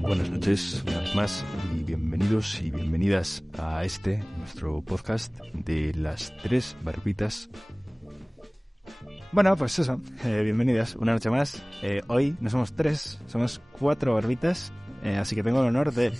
Buenas noches, una vez más, y bienvenidos y bienvenidas a este, nuestro podcast de las tres barbitas. Bueno, pues eso, eh, bienvenidas una noche más. Eh, hoy no somos tres, somos cuatro barbitas, eh, así que tengo el honor de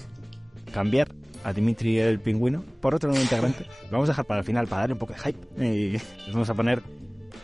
cambiar a Dimitri el pingüino por otro nuevo integrante. Vamos a dejar para el final, para darle un poco de hype, y nos vamos a poner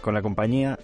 con la compañía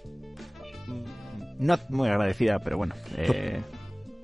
no muy agradecida, pero bueno, eh,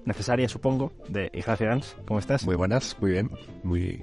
necesaria supongo, de Ignacio Gans. ¿Cómo estás? Muy buenas, muy bien, muy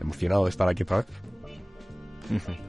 emocionado de estar aquí otra vez.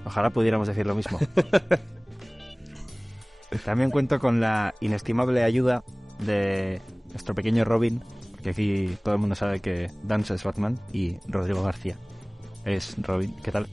Ojalá pudiéramos decir lo mismo. También cuento con la inestimable ayuda de nuestro pequeño Robin, porque aquí todo el mundo sabe que Dance es Batman y Rodrigo García es Robin. ¿Qué tal?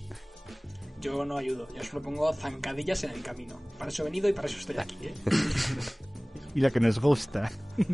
Yo no ayudo, yo solo pongo zancadillas en el camino. Para eso he venido y para eso estoy aquí, ¿eh? Y la que nos gusta.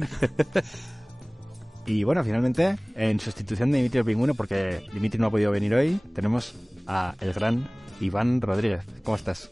y bueno, finalmente, en sustitución de Dimitri el Pingüino, porque Dimitri no ha podido venir hoy, tenemos a el gran Iván Rodríguez. ¿Cómo estás?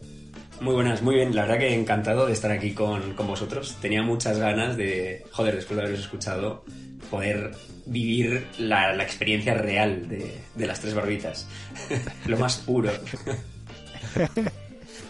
Muy buenas, muy bien. La verdad que encantado de estar aquí con, con vosotros. Tenía muchas ganas de, joder, después de haberos escuchado, poder vivir la, la experiencia real de, de las tres barbitas. Lo más puro.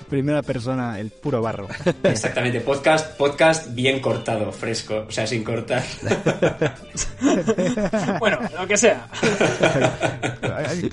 Primera persona, el puro barro. Exactamente, podcast, podcast bien cortado, fresco, o sea, sin cortar. Bueno, lo que sea.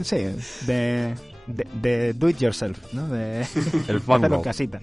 sí, de, de, de do it yourself, ¿no? De El hacerlo en casita.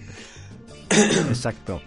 Exacto.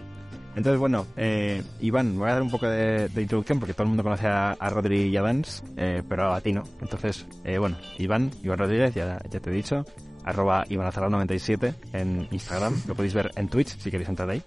Entonces, bueno, eh, Iván, voy a dar un poco de, de introducción porque todo el mundo conoce a, a Rodri y a Dance, eh, pero a ti no. Entonces, eh, bueno, Iván, Iván Rodríguez, ya, ya te he dicho, arroba Ivanazarán97 en Instagram, lo podéis ver en Twitch si queréis entrar ahí.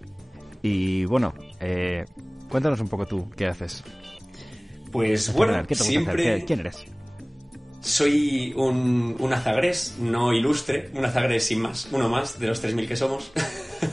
Y bueno, eh, cuéntanos un poco tú, ¿qué haces? Pues bueno, ¿Qué te gusta hacer? siempre ¿Qué- ¿Quién eres? Soy un, un azagrés, no ilustre, un azagrés sin más, uno más de los 3.000 que somos.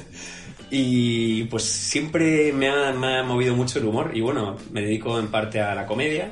y pues siempre me ha, me ha movido mucho el humor y bueno, me dedico en parte a la comedia.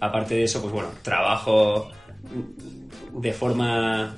Aparte de eso, pues bueno, trabajo de forma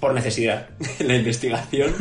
por necesidad la investigación.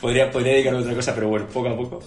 podría, podría dedicarme a otra cosa, pero bueno, poco a poco.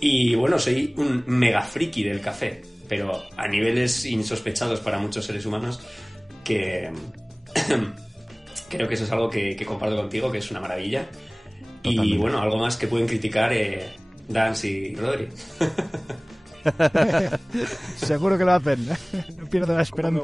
Y bueno, soy un mega friki del café, pero a niveles insospechados para muchos seres humanos que creo que eso es algo que, que comparto contigo, que es una maravilla. Y bueno, algo más que pueden criticar eh, Dance y Rodri. Seguro que lo hacen, no pierdo la Como me,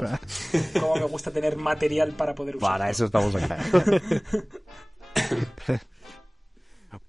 como me gusta tener material para poder usar. Para eso estamos aquí.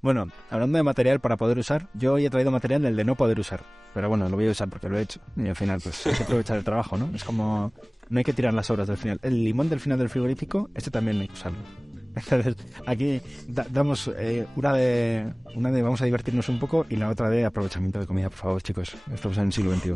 Bueno, hablando de material para poder usar, yo hoy he traído material del de no poder usar. Pero bueno, lo voy a usar porque lo he hecho. Y al final, pues hay que aprovechar el trabajo, ¿no? Es como. No hay que tirar las obras del final. El limón del final del frigorífico, este también hay que usarlo. Entonces, aquí da- damos eh, una de. Una de vamos a divertirnos un poco y la otra de aprovechamiento de comida, por favor, chicos. Estamos en el siglo XXI.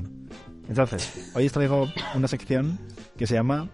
Entonces, hoy os traigo una sección que se llama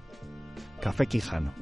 Café Quijano.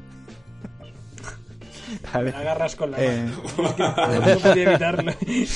Me ¿Vale? la agarras con la Eh, mano. No podía evitarlo. Es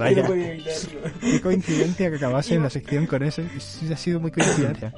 que no podía evitarlo. Qué coincidencia que acabase en la sección con ese. Ha sido muy coincidencia.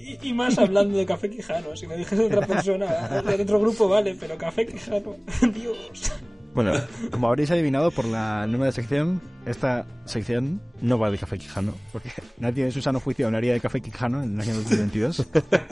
Y, y más hablando de café quijano. Si me dijese otra persona de otro grupo, vale, pero café quijano. Dios. Bueno, como habréis adivinado por la número de sección, esta sección no va de café quijano, porque nadie en su sano juicio hablaría de café quijano en el año 2022.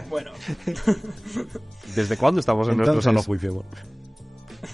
Bueno, ¿Desde cuándo estamos en nuestro Entonces- sano juicio? Bueno,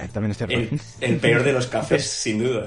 Eh, también es cierto. El, el peor de los cafés, sin duda.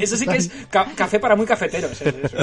eso sí que es ca- café para muy cafeteros. Eso.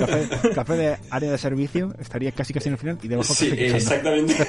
café, café de área de servicio estaría casi casi en el final y debajo Sí, café exactamente.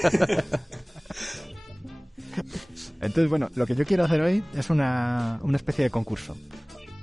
Entonces, bueno, lo que yo quiero hacer hoy es una, una especie de concurso.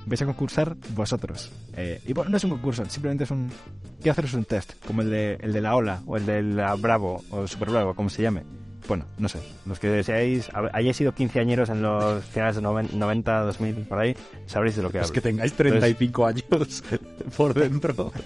Vais a concursar vosotros. Eh, y bueno, no es un concurso, simplemente es un... Quiero haceros un test, como el de, el de la Ola, o el de la Bravo, o Super Bravo, como se llame. Bueno, no sé, los que seáis, hab- hayáis sido quinceañeros en los finales de noven- 90, 2000, por ahí, sabréis de lo que es hablo. que tengáis 35 años por dentro.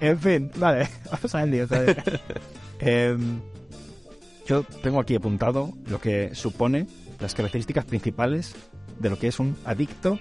En fin, vale, vamos al lío. ¿sabes? Yo tengo aquí apuntado lo que supone las características principales de lo que es un adicto,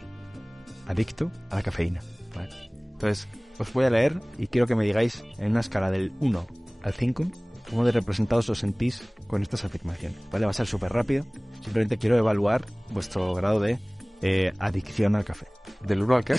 adicto a la cafeína. ¿vale? Entonces, os voy a leer y quiero que me digáis en una escala del 1 al 5 ¿Cómo de representados os sentís con estas afirmaciones? Vale, va a ser súper rápido. Simplemente quiero evaluar vuestro grado de eh, adicción al café. ¿Del 1 al qué?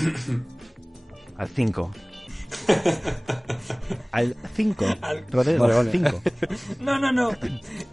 Al 5. Al 5. Al- Rodrigo, Vale, al vale. 5. No, no, no.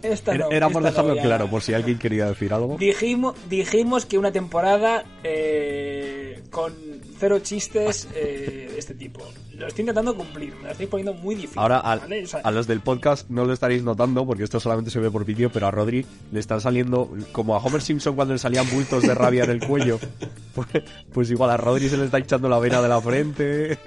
Esta Era, no, era por no, dejarlo claro, por si alguien quería decir algo. Dijimos, dijimos que una temporada eh, con cero chistes eh, de este tipo. Lo estoy intentando cumplir, me lo estoy poniendo muy difícil. Ahora, al- ¿vale? O sea, a los del podcast no lo estaréis notando porque esto solamente se ve por vídeo, pero a Rodri le están saliendo, como a Homer Simpson cuando le salían bultos de rabia en el cuello, pues, pues igual a Rodri se le está echando la vena de la frente.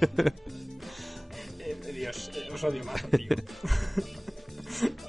Odio más, tío.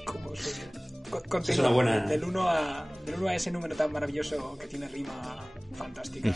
¿Cómo os odio? Co- continúa, Es una buena- Del 1 a, del 1 a ese número tan maravilloso que tiene rima fantástica.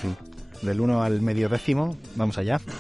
Del 1 al medio décimo, vamos allá.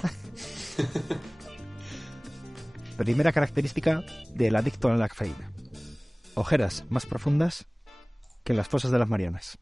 Primera característica del adicto a la cafeína. Ojeras más profundas que las fosas de las Marianas.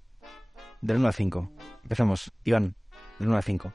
Del 1 al 5. Empezamos, Iván, del 1 al 5.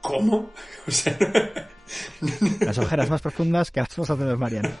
¿Cómo? O sea, Las ojeras más profundas que las las Marianas.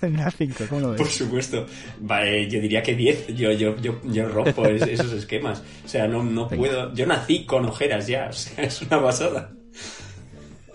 Del 1 al 5, ¿cómo lo por ves? supuesto. Vale, yo diría que 10. Yo, yo, yo, yo rompo es- esos esquemas. O sea, no, no puedo. Yo nací con ojeras ya. O sea, es una pasada.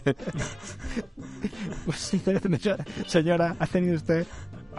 Pues, señora, señora, ha tenido usted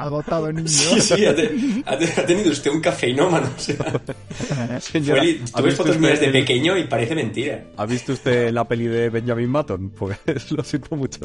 adoptado niño. Sí, sí, ha, te- ha te- ha tenido usted un cafeinómano. O sea, Señora, fue li- ¿ha tú ves visto fotos usted mías de el- pequeño y parece mentira. ¿Ha visto usted la peli de Benjamin Button? Pues lo siento mucho.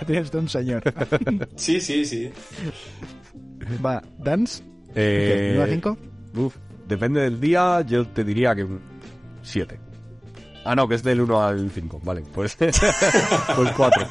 Ha tenido usted un señor. Sí, sí, sí. Va, Dance, Eh, ¿del 1 al 5? Uf, depende del día, yo te diría que un 7. Ah, no, que es del 1 al 5. Vale, pues, pues 4.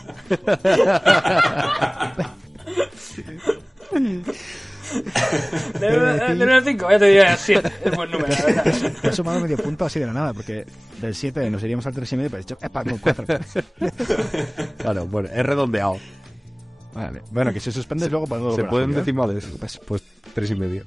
Del 1 al 5, ya te diría 7. Es buen número, la verdad. Te he sumado medio punto así de la nada, porque del 7 nos iríamos al 3,5, pero he dicho, epa, con 4. Claro, bueno, es redondeado. Vale. Bueno, que si suspendes luego podemos ¿Se pueden decimales? Pues, pues 3 y medio.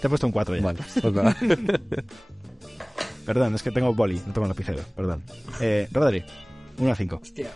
Te he puesto un 4 ya. Vale, pues nada. Perdón, es que tengo boli, no tengo lapicero, perdón. Eh, Rodri, 1 a 5. Hostia.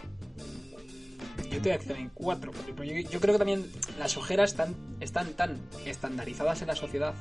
Yo te voy a decir también 4. Porque yo, yo creo que también las ojeras están, están tan estandarizadas en la sociedad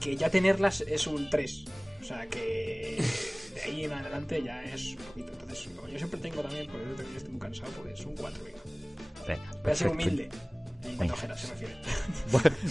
que ya tenerlas es un 3. O sea que de ahí en adelante ya es un poquito. Entonces, como yo siempre tengo también, por eso que estoy muy cansado, pues un 4, venga. Venga, Voy a ser perfecto. humilde. En cuanto Venga. a ojeras se refiere.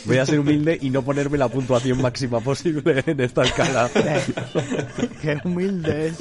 Voy a ser humilde y no ponerme la puntuación máxima posible en esta escala. Qué humildes.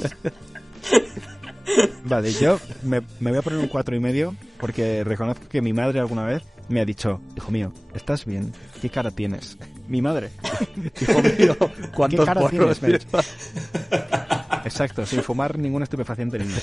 Vale, yo me, me voy a poner un cuatro y medio porque reconozco que mi madre alguna vez me ha dicho, hijo mío, ¿estás bien? ¿Qué cara tienes? Mi madre. Hijo mío, ¿cuántos cara porros tienes, Merch? llevas? Exacto, sin fumar ningún estupefaciente niño.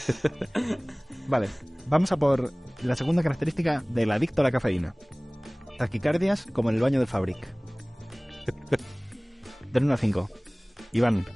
Vale, vamos a por la segunda característica del adicto a la cafeína. Taquicardias como en el baño del Fabric. Del 1 a 5. Iván.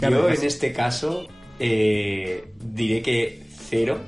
Yo en este caso eh, diré que cero,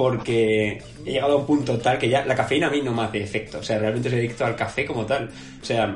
porque he llegado a un punto tal que ya la cafeína a mí no me hace efecto. O sea, realmente soy adicto al café como tal. O sea,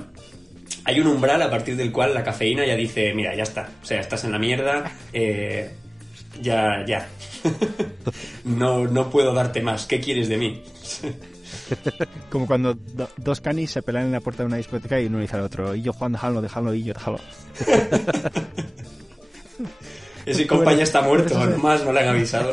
hay un umbral a partir del cual la cafeína ya dice, mira, ya está. O sea, estás en la mierda, eh, ya, ya. no, no puedo darte más. ¿Qué quieres de mí? Como cuando do- dos canis se pelean en la puerta de una discoteca y uno dice al otro, y yo Juan, déjalo, déjalo, y yo déjalo. Ese compa ya está muerto, nomás no le han avisado.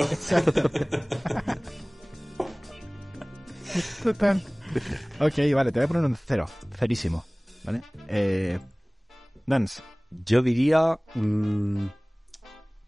Total. Ok, vale, te voy a poner un cero. Cerísimo. ¿Vale? Eh, Dance. Yo diría. mm,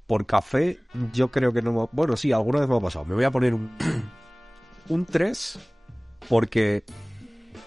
por café, yo creo que no. me- Bueno, sí, alguna vez me ha pasado. Me voy a poner un. un 3. Porque.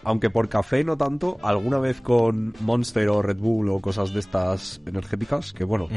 Aunque por café no tanto, alguna vez con Monster o Red Bull o cosas de estas energéticas, que bueno,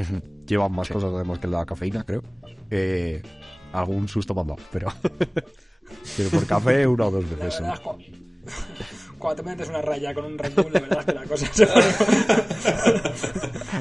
llevan más cosas además que la cafeína, creo. eh, algún susto dado, pero. pero por café, una o dos veces. cuando te metes una raya con un Red Bull, de verdad que la cosa se.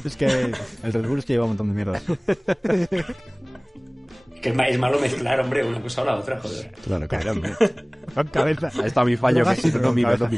Es que el Red Bull es que lleva un montón de mierda. Que es ma- es malo mezclar, hombre, una cosa o la otra, joder. Claro, claro. Con cabeza. Ahí está mi fallo, que no mire, no.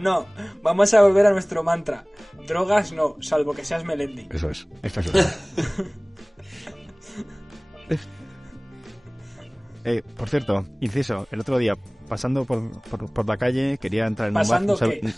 No, vamos a volver a nuestro mantra. Drogas no, salvo que seas Melendi. Eso es. Exacto. Eh, por cierto, inciso, el otro día, pasando por, por, por la calle, quería entrar en ¿Pasando un bar. qué?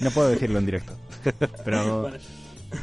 no puedo decirlo en directo. Pero Vale.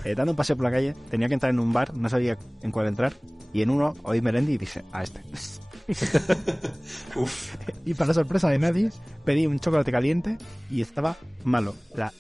Eh, dando un paseo por la calle, tenía que entrar en un bar, no sabía en cuál entrar, y en uno oí Melendi y dije, a este. Uf, Y para sorpresa de nadie, pedí un chocolate caliente y estaba malo. La,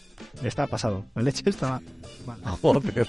estaba pasado. La leche estaba mala. Joder.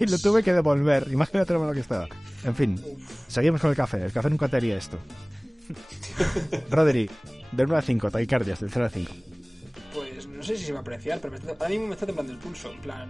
Y lo tuve que devolver. Imagínate lo malo que estaba. En fin, seguimos con el café. El café nunca te haría esto. Rodri, del 1 a 5, taquicardias, del 0 a 5. No sé si se va a apreciar, pero me está, ahora mismo me está temblando el pulso. En plan,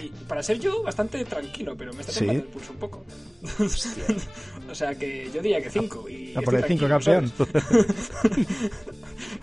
y- y para ser yo, bastante tranquilo, pero me está Sí. temblando el pulso un poco. o sea que yo diría que 5. Y A por estoy el 5, tranquilo, campeón.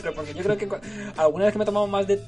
pero porque yo creo que alguna vez que me he tomado más de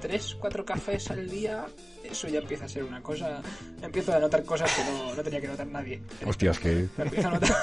3, 4 cafés al día, eso ya empieza a ser una cosa. Empiezo a notar cosas que no, no tenía que notar nadie. Hostias, que... Empiezo a notar.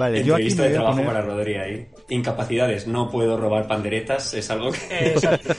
Vale, yo aquí me de trabajo poner... para Rodri ahí. Incapacidades, no puedo robar panderetas, es algo que... Exacto.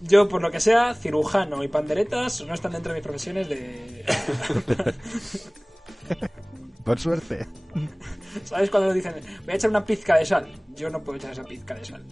Yo, por lo que sea, cirujano y panderetas no están dentro de mis profesiones de. Por suerte. ¿Sabes cuando dicen, voy a echar una pizca de sal? Yo no puedo echar esa pizca de sal.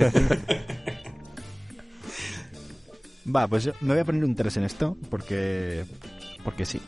Va, pues yo me voy a poner un 3 en esto porque porque sí.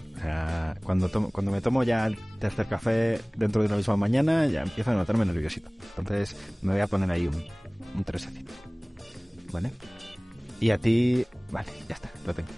Cuando, cuando me tomo ya el tercer café dentro de una misma mañana, ya empiezo a notarme nerviosito. Entonces me voy a poner ahí un, un 3 ¿Vale? Y a ti... Vale, ya está, lo tengo.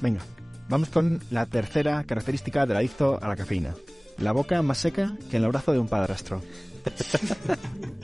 Venga, vamos con la tercera característica del adicto a la cafeína. La boca más seca que en el brazo de un padrastro.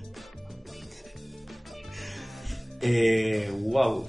Eh, wow.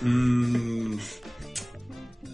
Mm,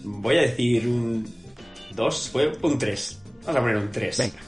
voy a decir un 2, un 3. Vamos a poner un 3. Venga.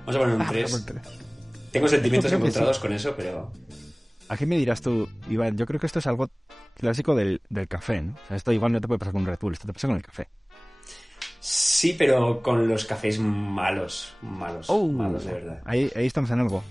Vamos a poner un Ah, 3. por tres. Tengo sentimientos encontrados sí. con eso, pero... ¿A qué me dirás tú, Iván? Yo creo que esto es algo clásico del, del café, ¿no? O sea, esto igual no te puede pasar con un Red Bull, esto te pasa con el café. Sí, pero con los cafés malos. Malos. malos, de verdad. Ahí, ahí estamos en algo.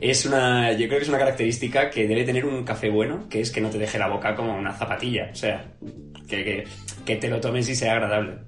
Es una, yo creo que es una característica que debe tener un café bueno, que es que no te deje la boca como una zapatilla. O sea, que, que, que te lo tomes y sea agradable,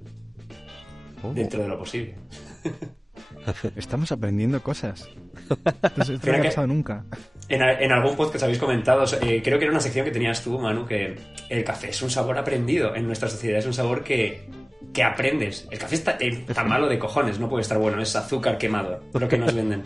Oh. dentro de lo posible. Estamos aprendiendo cosas. Esto, esto no ha pasado nunca. En, en algún podcast habéis comentado, eh, creo que era una sección que tenías tú, Manu, que el café es un sabor aprendido en nuestra sociedad, es un sabor que, que aprendes. El café está, está malo de cojones, no puede estar bueno, es azúcar quemado, lo que nos venden.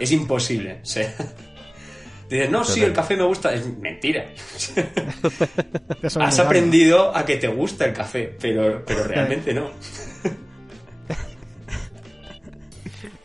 Es imposible. O sea, dices, no, sí, el café me gusta. Es mentira. Has aprendido a que te gusta el café, pero, pero realmente no.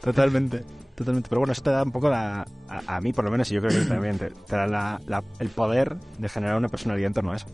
Totalmente. Totalmente. Pero bueno, esto te da un poco la... A, a mí, por lo menos, y yo creo que también te, te da la- la- el poder de generar una personalidad en torno a eso.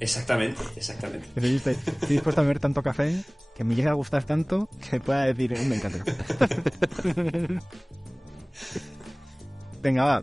Exactamente, exactamente. Estoy, estoy dispuesto a beber tanto café que me llega a gustar tanto que pueda decir, "Eh, me encanta el café". Venga, va.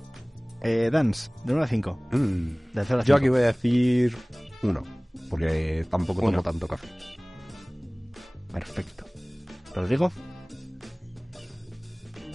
Eh, Dance, de 1 a 5. Mm. De 0 a 5. Yo aquí voy a decir uno, porque tampoco tomo Uno. tanto café. Perfecto. ¿Te lo digo?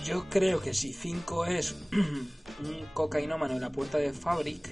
Yo creo que si 5 es un cocainómano en la puerta de Fabric,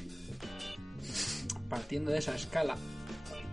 partiendo de esa escala,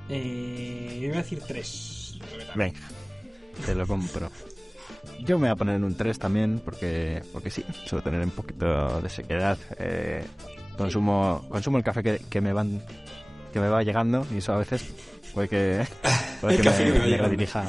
eh, yo voy a decir 3. Venga, te lo compro. Yo me voy a poner en un 3 también, porque, porque sí, suelo tener un poquito de sequedad. Eh, consumo, consumo el café que, que me van que me va llegando y eso a veces puede que, puede El que café me, que me redirija.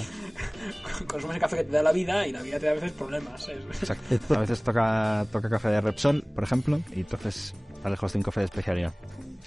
Consumes el café que te da la vida y la vida te da a veces problemas. es- Exacto. A veces toca, toca café de Repsol, por ejemplo, y entonces está lejos de un café de especialidad.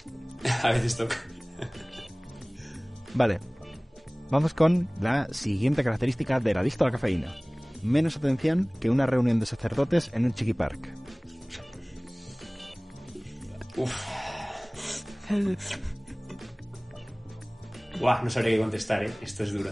A veces toca. Vale, vamos con la siguiente característica del adicto a la cafeína. Menos atención que una reunión de sacerdotes en un chiqui park. Uf. Buah, no sabría qué contestar, ¿eh? Esto es duro.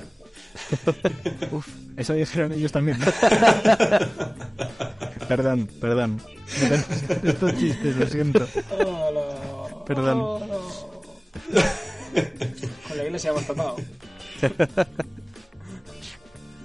Uf, eso dijeron ellos también. ¿no? perdón, perdón. Estos chistes, lo siento. Hola. Perdón. Hola. Con la iglesia hemos topado.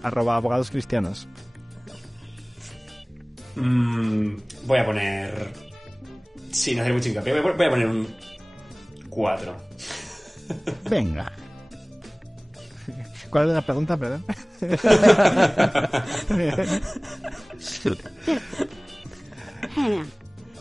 Arroba abogados cristianos. Mm, voy a poner. Sin hacer mucho hincapié, voy a poner un 4. Venga. ¿Cuál es la pregunta, perdón?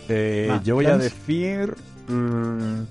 Eh, yo voy a decir. mm,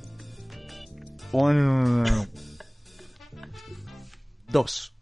un. Dos.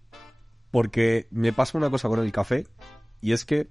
Porque me pasa una cosa con el café. Y es que.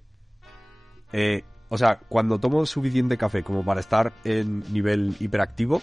eh, o sea, cuando tomo suficiente café como para estar en nivel hiperactivo.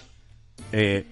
eh,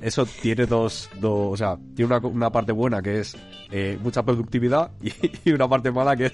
eso tiene dos, dos. O sea, tiene una, una parte buena que es eh, mucha productividad. Y, una parte mala que es.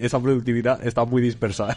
esa productividad está muy dispersa.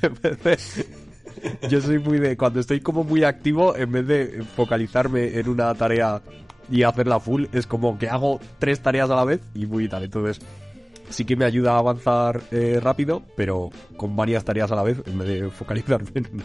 Yo soy muy de cuando estoy como muy activo en vez de focalizarme en una tarea y hacerla full es como que hago tres tareas a la vez y muy tal entonces sí que me ayuda a avanzar eh, rápido pero con varias tareas a la vez en vez de focalizarme en una.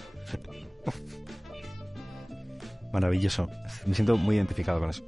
Maravilloso. Me siento muy identificado con eso.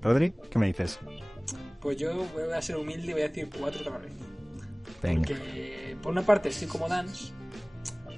Rodri, ¿qué me dices? Pues yo voy a ser humilde y voy a decir cuatro otra vez. Venga. Porque por una parte estoy como Dance,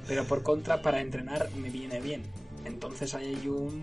pero por contra para entrenar me viene bien. Entonces hay un...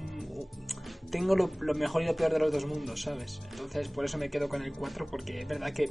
Tengo lo, lo mejor y lo peor de los dos mundos, ¿sabes? Entonces por eso me quedo con el 4 porque es verdad que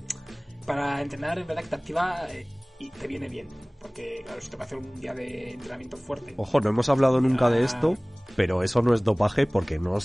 para entrenar es verdad que te activa eh, y te viene bien. Porque claro, si te va a hacer un día de entrenamiento fuerte. ojo no hemos hablado nunca de Ah. esto pero eso no es dopaje porque no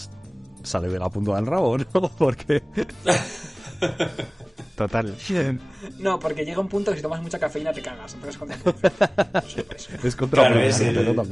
sale de la punta del rabo no porque Total. No, porque llega un punto que si tomas mucha cafeína te cagas. Entonces es contraproducente Claro,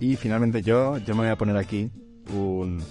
Y finalmente yo, yo me voy a poner aquí un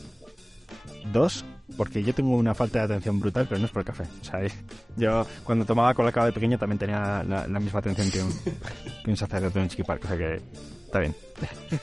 2, porque yo tengo una falta de atención brutal, pero no es por el café. O sea, yo cuando tomaba colacao de pequeño también tenía la, la misma atención que un, que un sacerdote en un chiquipark, o sea que está bien.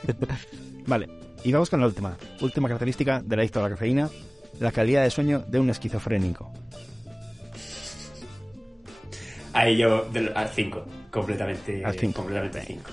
vale, y vamos con la última. Última característica del adicto a la cafeína, la calidad de sueño de un esquizofrénico. Ahí yo del- al 5, completamente. Al cinco. Completamente al 5.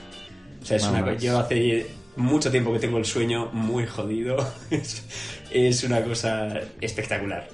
O sea, es Vamos. una, co- yo hace mucho tiempo que tengo el sueño muy jodido. Es, una cosa espectacular.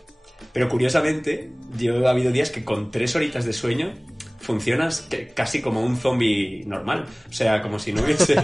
Pero curiosamente, yo ha habido días que con tres horitas de sueño funcionas casi como un zombie normal. O sea, como si no hubiese.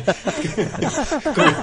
como,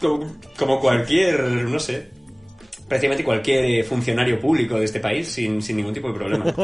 como- como cualquier, no sé, prácticamente cualquier funcionario público de este país sin, sin ningún tipo de problema.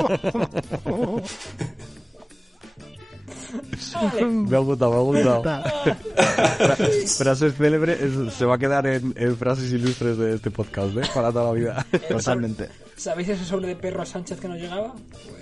Me ha gustado, me ha gustado. Fra- frases célebres es- se va a quedar en, en frases ilustres de este podcast, ¿eh? Para toda la vida. Totalmente. ¿Sabéis ese sobre de perro a Sánchez que nos llegaba?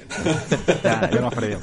Pues, Ya, ya me has perdido.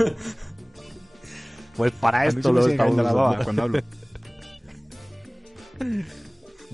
Pues para esto lo estamos la cuando hablo.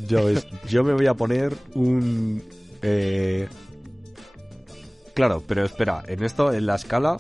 Yo, es- yo me voy a poner un... eh, Claro, pero espera, en esto, en la escala,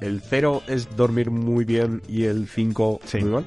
el 0 es dormir muy bien y el 5 Sí. muy mal.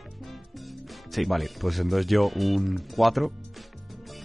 Sí, Vale, pues entonces yo un 4,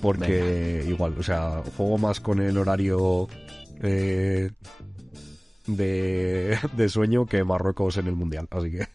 porque igual, o sea, juego más con el horario eh, de, de sueño que Marruecos en el Mundial, así que...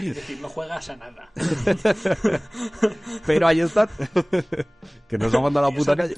es decir, no juegas a nada. Pero ahí están, que nos ha mandado a la puta calle.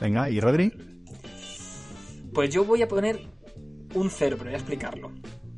Venga, ¿y Rodri? Pues yo voy a poner un cero, pero voy a explicarlo.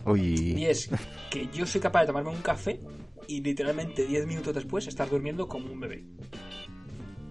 Y Uy, es que yo soy capaz de tomarme un café y literalmente 10 minutos después estar durmiendo como un bebé.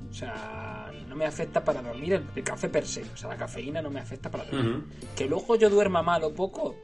O sea, no me afecta para dormir el, el café per se. O sea, la cafeína no me afecta para dormir. Ujú. Que luego yo duerma mal o poco,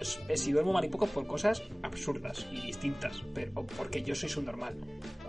es, es si duermo mal y poco por cosas absurdas y distintas, pero o porque yo soy subnormal.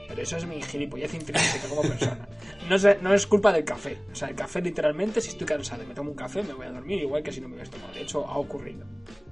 Pero eso es mi gilipollez intrínseca como persona. No es, no es culpa del café. O sea, el café literalmente, si estoy cansado y me tomo un café, me voy a dormir igual que si no me hubiera tomado. De hecho, ha ocurrido.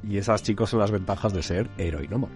Y esas chicos son las ventajas de ser heroínomo.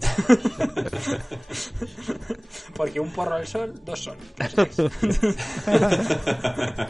Porque un porro al sol, dos son.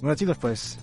Bueno chicos, pues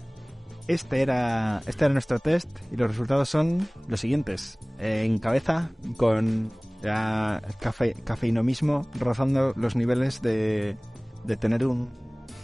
este era, este era nuestro test y los resultados son los siguientes. En cabeza, con ya cafe, cafeíno mismo, rozando los niveles de, de tener un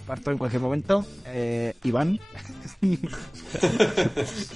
parto en cualquier momento. Eh, Iván.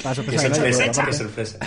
Para Qué sorpresa de nadie, sorpresa, otra qué sorpresa.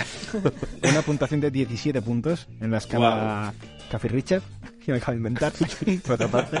una puntuación de 17 puntos en la escala Café Richard, que me acabo de inventar. por otra parte.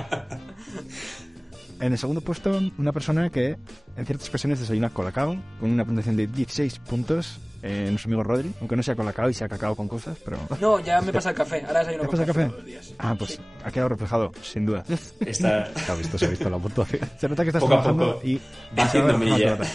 En el segundo puesto, una persona que en ciertas ocasiones desayuna colacao, con una puntuación de 16 puntos. eh, nuestro amigo Rodri, aunque no sea cacao y sea cacao con cosas, pero... No, ya me pasa el café. Ahora desayuno ¿Te con pasa café, café? todos los días. Ah, pues Sí. ha quedado reflejado, sin duda. Está, Se ha visto, se ha visto la puntuación. Se nota que estás Poco trabajando poco y... va haciendo reflejando.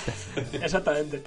Exactamente.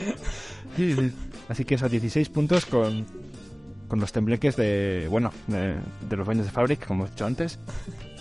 Sí, sí. Así que esos 16 puntos con, con los tembleques de, bueno, de, de los baños de Fabric, como he dicho antes.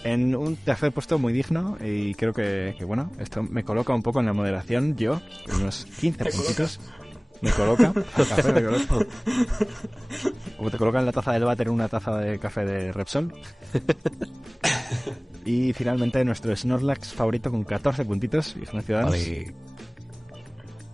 En un tercer puesto muy digno y creo que, que, bueno, esto me coloca un poco en la moderación yo, unos 15 Te puntitos. Me coloca. Café me coloca. Como te colocan la taza del váter en una taza de café de Repsol. Y finalmente nuestro Snorlax favorito con 14 puntitos, Ignacio Ciudadanos. Vale.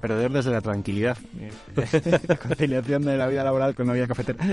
Perdedor desde la tranquilidad. Conciliación de la vida laboral con la vida cafetera.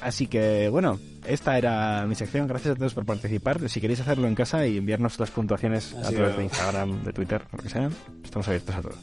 Así que, bueno, esta era mi sección. Gracias a todos por participar. Si queréis hacerlo en casa y enviarnos las puntuaciones a través de Instagram, de Twitter, lo que sea, estamos abiertos a todo.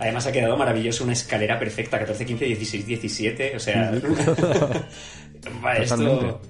Además ha quedado maravilloso una escalera perfecta, 14, 15, 16, 17, o sea... va, esto...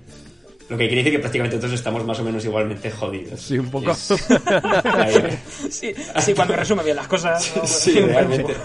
Lo que quiere decir que prácticamente todos estamos más o menos igualmente jodidos. Sí, un poco. Es-. Sí, sí, cuando resume bien las cosas. ¿no? Sí, realmente.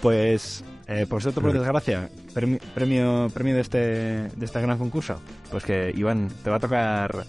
Pues, eh, por suerte, por desgracia, premi- premio, premio de este, de este gran concurso, pues que, Iván, te va a tocar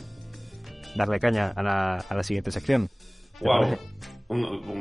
darle caña a la, a la siguiente sección. ¿Te Wow.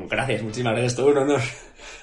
gracias, muchísimas gracias, todo un honor.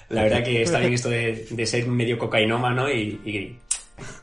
La verdad que está bien esto de, de ser medio cocainómano y, y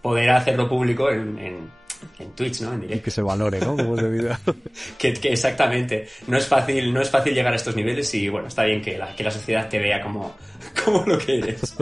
poder hacerlo público en, en, en Twitch, ¿no? En Y directo. que se valore, ¿no? Como es debido. Que, que exactamente. No es fácil, no es fácil llegar a estos niveles y bueno, está bien que la, que la sociedad te vea como, como lo que eres.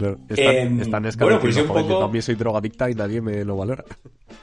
Claro, están, Em, están bueno, pues yo un poco- yo también soy drogadicta y nadie me lo valora.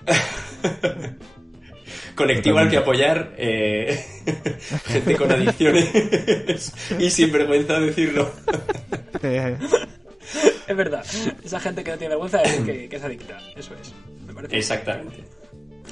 Colectivo al que apoyar, eh, gente con adicciones y sin vergüenza decirlo. Eh, Es verdad. Esa gente que no tiene vergüenza de decir que, que es adicta. Eso es. Me parece. Exactamente.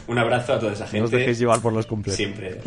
Un abrazo a toda esa No os gente. dejéis llevar por los cumpleaños. Siempre.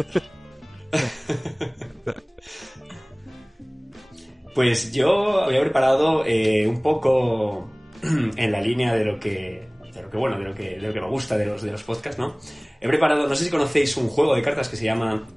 Pues yo había preparado eh, un poco en la línea de lo que, de lo que bueno, de lo que, de lo que me gusta de los de los podcasts, ¿no? He preparado, no sé si conocéis un juego de cartas que se llama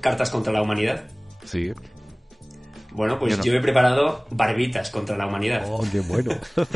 Cartas contra la humanidad. Sí. Bueno, pues Yo no. yo he preparado Barbitas contra la humanidad. Oh, qué bueno.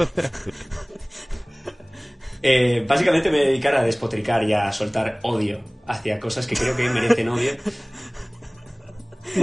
Eh, básicamente me voy a dedicar a despotricar y a soltar odio hacia cosas que creo que merecen odio.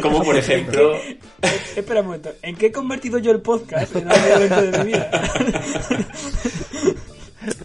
Como por ejemplo... Espera un momento. ¿En qué he convertido yo el podcast en algún momento de mi vida?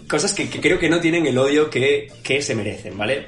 cosas que, que creo que no tienen el odio que, que se merecen, ¿vale?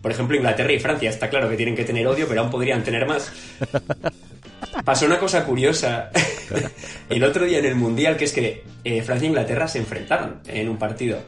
Por ejemplo, Inglaterra y Francia, está claro que tienen que tener odio, pero aún podrían tener más. Pasó una cosa curiosa el otro día en el Mundial, que es que eh, Francia e Inglaterra se enfrentaron en un partido.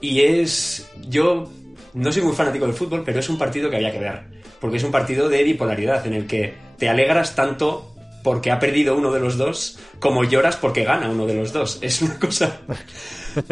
Y es... Yo no soy muy fanático del fútbol, pero es un partido que había que ver. Porque es un partido de bipolaridad, en el que te alegras tanto porque ha perdido uno de los dos, como lloras porque gana uno de los dos. Es una cosa...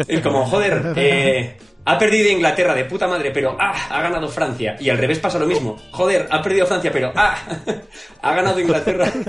Es como, joder, eh, ha perdido Inglaterra de puta madre, pero ah, ha ganado Francia. Y al revés pasa lo mismo. Joder, ha perdido Francia, pero ah, ha ganado Inglaterra.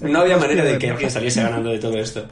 No había manera de que alguien saliese ganando de todo esto.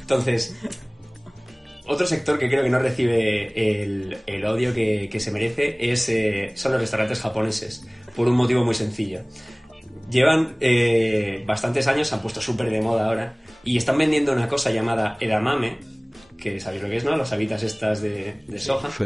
Entonces, otro sector que creo que no recibe el, el odio que, que se merece es, eh, son los restaurantes japoneses, por un motivo muy sencillo. Llevan eh, bastantes años, se han puesto súper de moda ahora, y están vendiendo una cosa llamada edamame, que sabéis lo que es, ¿no? Las habitas estas de, de soja, Sí.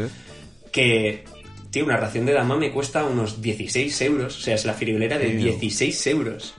que, tío, una ración de edamame cuesta unos 16 euros, o sea, es la friolera de Tío. 16 euros.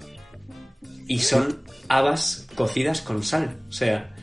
Y son habas cocidas con sal, o sea...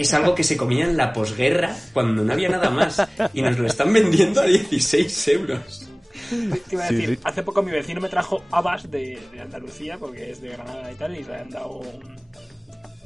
Es algo que se comía en la posguerra cuando no había nada más y nos lo están vendiendo a 16 euros. Te iba a Sí, decir, sí. hace poco mi vecino me trajo habas de, de Andalucía, porque es de Granada y tal, y le han dado un,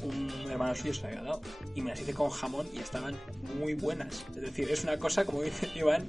un hermano suyo, se le había dado. Y me las hice con jamón y estaban muy buenas. Es decir, es una cosa, como dice Iván,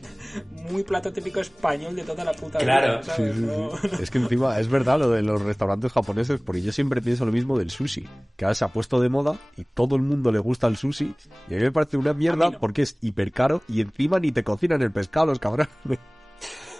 muy plato típico español de toda la puta Claro. vida. Sí, ¿sabes? sí, No- sí. Es que encima es verdad lo de los restaurantes japoneses, porque yo siempre pienso lo mismo del sushi, que ahora se ha puesto de moda y todo el mundo le gusta el sushi, y a mí me parece una mierda no. porque es hiper caro y encima ni te cocinan el pescado, los cabrones.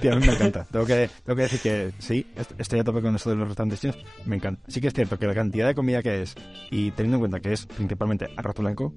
Tío, a mí me encanta. Tengo que, tengo que decir que sí, est- estoy a tope con eso de los restaurantes chinos. Me encanta. Sí que es cierto que la cantidad de comida que es, y teniendo en cuenta que es principalmente arroz blanco,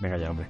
venga ya, hombre.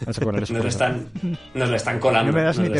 Vamos a poner eso. Nos lo están, nos lo están colando. No me das nos ni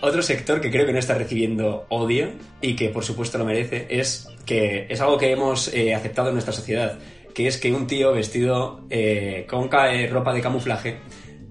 otro sector que creo que no está recibiendo odio y que por supuesto lo merece es que es algo que hemos eh, aceptado en nuestra sociedad, que es que un tío vestido eh, con eh, ropa de camuflaje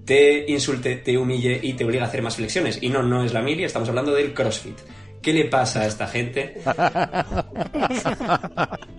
te insulte, te humille y te obliga a hacer más flexiones. Y no, no es la mili, estamos hablando del CrossFit. ¿Qué le pasa a esta gente?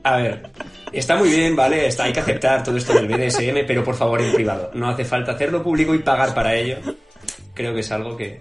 A ver, está muy bien, ¿vale? Está, hay que aceptar todo esto del BDSM, pero por favor en privado. No hace falta hacerlo público y pagar para ello. Creo que es algo que,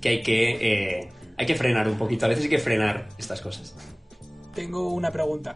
que hay que eh, hay que frenar un poquito. A veces hay que frenar estas cosas. Tengo una pregunta.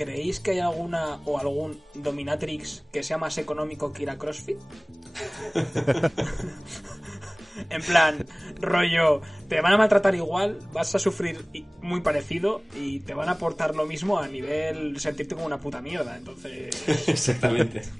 ¿Creéis que hay alguna o algún dominatrix que sea más económico que ir a CrossFit? en plan, rollo, te van a maltratar igual, vas a sufrir muy parecido y te van a aportar lo mismo a nivel sentirte como una puta mierda. Entonces, Exactamente.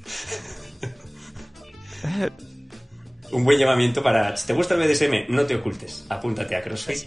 Un buen llamamiento para... Si te gusta el BDSM, no te ocultes. Apúntate a CrossFit.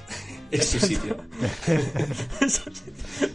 Es tu sitio.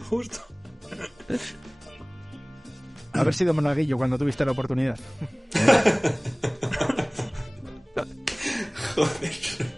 justo. Haber sido monaguillo cuando tuviste la oportunidad. Joder.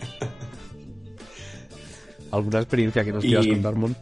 ¿Alguna experiencia que nos Y- quieras contar, Mon?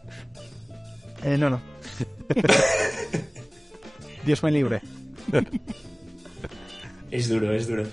Eh, no, no. Dios me libre. Es duro, es duro.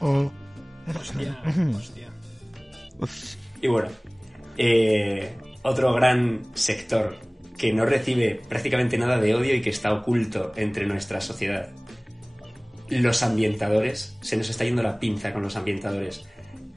Oh. Hostia, hostia. Y bueno, eh, otro gran sector que no recibe prácticamente nada de odio y que está oculto entre nuestra sociedad. Los ambientadores. Se nos está yendo la pinza con los ambientadores.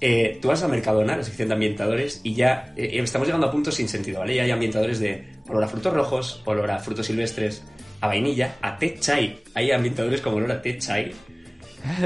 Eh, tú vas a Mercadona, la sección de ambientadores, y ya eh, estamos llegando a puntos sin sentido, ¿vale? Ya hay ambientadores de olor a frutos rojos, olor a frutos silvestres, a vainilla, a té chai. Hay ambientadores con olor a té chai.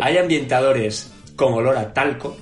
Hay ambientadores con olor a talco,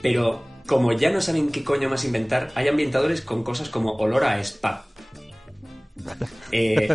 pero como ya no saben qué coño más inventar, hay ambientadores con cosas como olor a spa. Eh,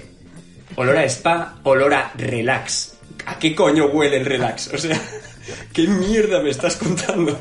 olor a spa, olor a relax. ¿A qué coño huele el relax? O sea, ¿qué mierda me estás contando?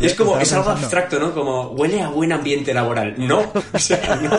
Es como, es algo abstracto, ¿no? Como, huele a buen ambiente laboral. No, o sea, no.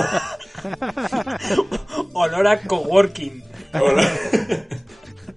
Olor a coworking. Olor-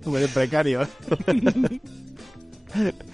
Huele precario.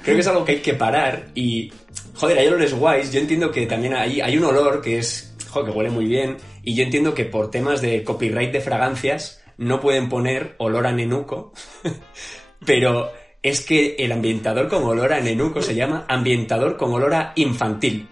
Creo que es algo que hay que parar y... Joder, hay olores guays. Yo entiendo que también hay, hay un olor que es... Que huele muy bien. Y yo entiendo que por temas de copyright de fragancias no pueden poner olor a nenuco. Pero es que el ambientador con olor a nenuco se llama ambientador con olor a infantil.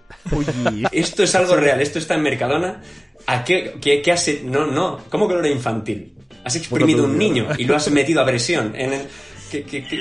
Esto es algo real. Esto está en Mercadona. ¿A qué, qué, qué has... No, no. ¿Cómo que olor a infantil? Has exprimido un niño y lo has metido a presión en el... que- que- que-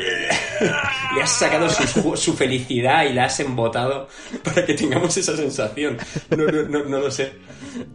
Le has sacado su, su felicidad y la has embotado para que tengamos esa sensación. No, no, no, no lo sé.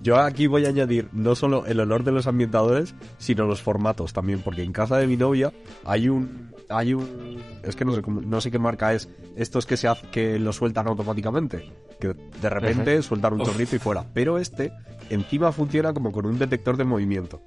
Yo aquí voy a añadir no solo el olor de los ambientadores, sino los formatos también, porque en casa de mi novia hay un hay un es que no sé no sé qué marca es, estos que se hace, que lo sueltan automáticamente, que de repente sueltan un Uf. chorrito y fuera, pero este encima funciona como con un detector de movimiento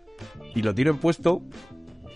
y lo tienen puesto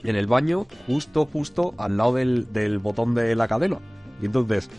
en el baño justo justo al lado del, del botón de la cadena. Y entonces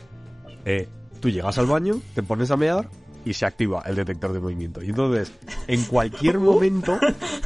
eh, tú llegas al baño, te pones a mear y se activa el detector de movimiento. Y entonces, en cualquier momento,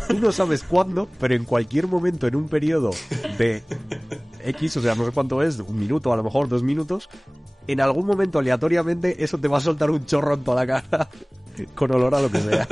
tú no sabes cuándo, pero en cualquier momento, en un periodo de X, o sea, no sé cuánto es, un minuto, a lo mejor dos minutos, en algún momento aleatoriamente eso te va a soltar un chorro en toda la cara. Con olor a lo que sea.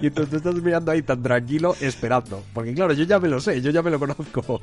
Y entonces tú estás mirando ahí tan tranquilo, esperando. Porque claro, yo ya me lo sé, yo ya me lo conozco.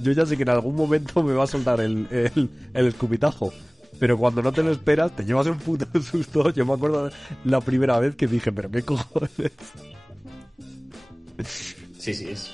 Yo ya sé que en algún momento me va a soltar el, el, el escupitajo. Pero cuando no te lo esperas, te llevas un puto susto. Yo me acuerdo la primera vez que dije, pero qué cojones. Sí, sí, es.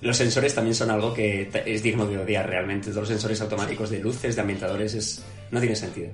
Los sensores también son algo que es digno de odiar realmente. Todos los sensores automáticos de luces, de ambientadores, es... no tiene sentido.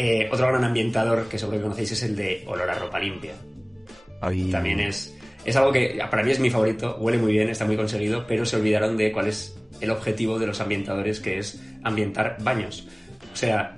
Eh, otro gran ambientador que seguro que conocéis es el de olor a ropa limpia. Ahí- También es, es algo que para mí es mi favorito, huele muy bien, está muy conseguido, pero se olvidaron de cuál es el objetivo de los ambientadores, que es ambientar baños. O sea,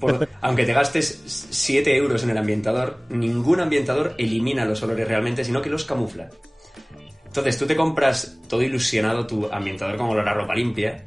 por- aunque te gastes 7 euros en el ambientador, ningún ambientador elimina los olores realmente, sino que los camufla. Entonces tú te compras todo ilusionado tu ambientador con olor a ropa limpia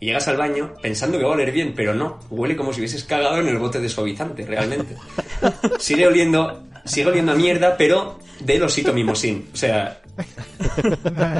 y llegas al baño pensando que va a oler bien, pero no, huele como si hubieses cagado en el bote de suavizante, realmente. Sigue oliendo, sigue oliendo a mierda, pero del osito mimosín. O sea,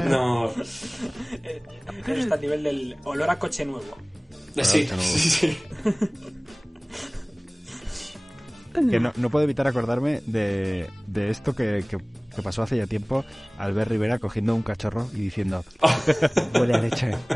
no, Eso está a nivel del olor a coche nuevo. Sí, no- sí, sí. Que no, no puedo evitar acordarme de, de esto que, que- que pasó hace ya tiempo, Albert Rivera cogiendo un cachorro y diciendo, huele a leche.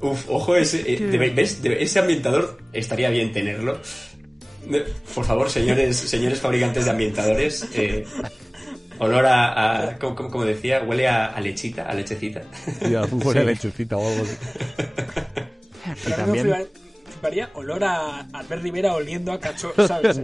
Uf, ojo, ese, eh, debe- ¿ves? Debe- ese ambientador estaría bien tenerlo. Por favor, señores, señores fabricantes de ambientadores, eh, olor a, a- como, como- decía, huele a, a lechita, a lechecita. Y a huele a lechecita o algo así. Y también, olor a Albert Rivera oliendo a cachorro, ¿sabes?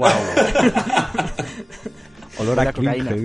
Olor Huele a a cocaína.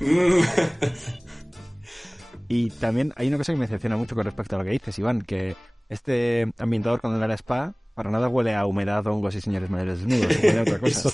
y también hay una cosa que me decepciona mucho con respecto a lo que dices, Iván, que este ambientador con el área spa para nada huele a humedad, hongos y señores mayores desnudos, huele a otra cosa.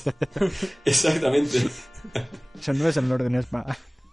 Exactamente. Eso no es el olor de un spa.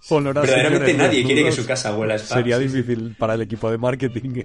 Olor Verdaderamente nadie quiere que su casa huela a spa. Sería sí. difícil para el equipo de marketing.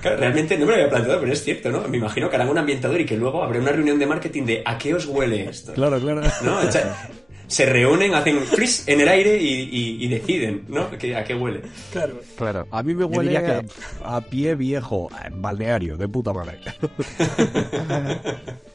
Claro, realmente no me lo había planteado, pero es cierto, ¿no? Me imagino que harán un ambientador y que luego habrá una reunión de marketing de ¿a qué os huele esto? Claro, claro. ¿No? O sea, se reúnen, hacen frizz en el aire y, y- y deciden, ¿no? Que- ¿A qué huele? Claro. Claro. A mí me huele a, que- a pie viejo, en balneario, de puta madre.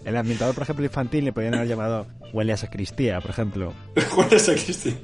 El ambientador, por ejemplo, infantil le podrían haber llamado huele a sacristía, por ejemplo. ¿Cuál es Cristina?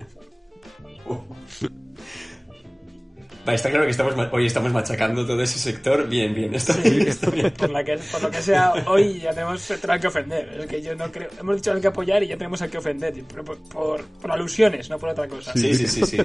Está claro que estamos ma- hoy estamos machacando todo ese sector. Bien, bien, está bien, está bien. Por, la que, por lo que sea, hoy ya tenemos al que ofender. Es que yo no creo. Hemos dicho al que apoyar y ya tenemos al que ofender. Pero por, por, por alusiones, no por otra cosa. Sí, sí, sí, sí.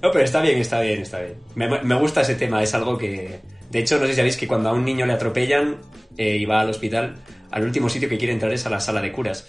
No, pero está bien, está bien, está bien. Me, me gusta ese tema, es algo que... De hecho, no sé si sabéis que cuando a un niño le atropellan eh, y va al hospital, al último sitio que quiere entrar es a la sala de curas.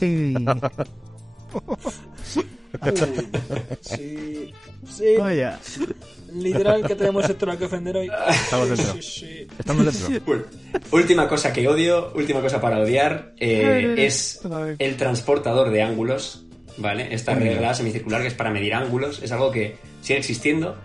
Sí, sí. Vaya, Literal que tenemos al que ofender hoy. Estamos dentro. Sí, sí. estamos dentro. Bueno, última cosa que odio, última cosa para odiar, eh, es el transportador de ángulos, ¿vale? Esta regla semicircular que es para medir ángulos, es algo que sigue existiendo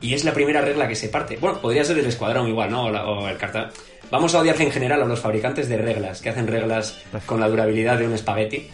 y es la primera regla que se parte. Bueno, podría ser el escuadrón igual, ¿no? O, la- o el carta. Vamos a odiar en general a los fabricantes de reglas, que hacen reglas con la durabilidad de un espagueti.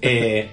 Eh,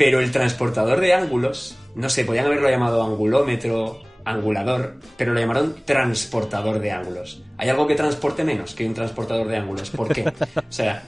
pero el transportador de ángulos, no sé, podían haberlo llamado angulómetro, angulador, pero lo llamaron transportador de ángulos. ¿Hay algo que transporte menos que un transportador de ángulos? ¿Por qué? O sea,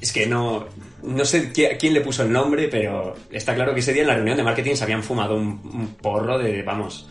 es que no, no sé qui- quién le puso el nombre, pero está claro que ese día en la reunión de marketing se habían fumado un, porro de, vamos,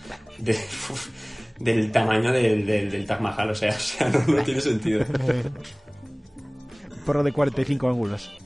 del tamaño del, del, Taj Mahal, o sea, o sea no, no tiene sentido. Porro de 45 ángulos.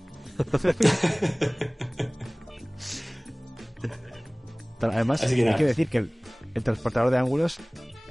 Además, Así que hay que decir que el, el transportador de ángulos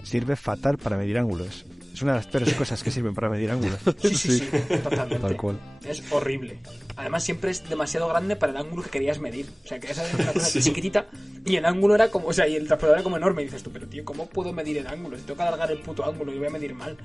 sirve fatal para medir ángulos. Es una de las peores cosas que sirven para medir ángulos. Sí, sí, sí, totalmente. Tal cual. Es horrible. Además, siempre es demasiado grande para el ángulo que querías medir. O sea, que esa es una cosa Sí. chiquitita y el ángulo era como, o sea, y el transportador era como enorme. Y dices tú, pero tío, ¿cómo puedo medir el ángulo? Si tengo que alargar el puto ángulo y voy a medir mal.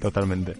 Totalmente.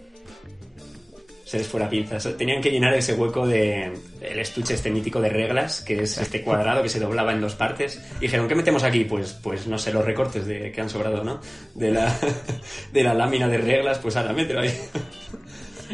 Se les fuera pinzas. Tenían que llenar ese hueco de el estuche este mítico de reglas, que es este cuadrado que se doblaba en dos partes. Y dijeron, ¿qué metemos aquí? Pues, pues no sé, los recortes de, que han sobrado, ¿no? De la, de la lámina de reglas, pues ahora mételo ahí.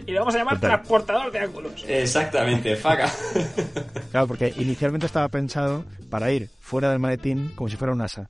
Y le vamos a llamar Total. transportador de ángulos. Exactamente, faca. Claro, porque inicialmente estaba pensado para ir fuera del maletín como si fuera un asa.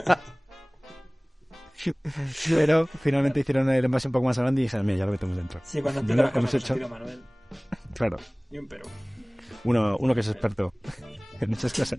Pero finalmente hicieron el envase un poco más grande y dijeron, mira, ya lo metemos dentro. Sí, cuando No empieza lo la cosa hemos con hecho. sentido, Manuel. Claro, Ni un pero. uno, uno que es experto en muchas cosas.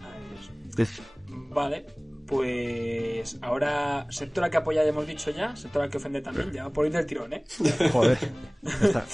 Ay, Dios. Vale, pues ahora sector al que apoya ya hemos dicho ya, sector al que ofende también, ya por ir del tirón, ¿eh? Joder, está.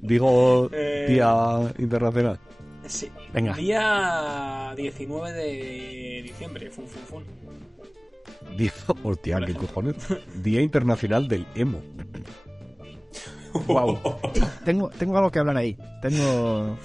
Digo, Eh, Día Internacional. Sí. Venga. Día 19 de diciembre, fun, fun, fun. Día, hostia, qué cojones. Día Internacional del Emo. Wow. Tengo, tengo algo que hablar ahí. Tengo,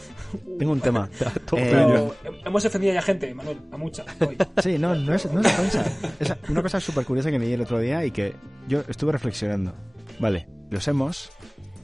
tengo un tema. Eh, hemos ofendido ya gente, Manuel, a mucha. Hoy. Sí, no, no es, no es ofensa. Es una cosa súper curiosa que leí el otro día y que yo estuve reflexionando. Vale, los hemos.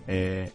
Eh,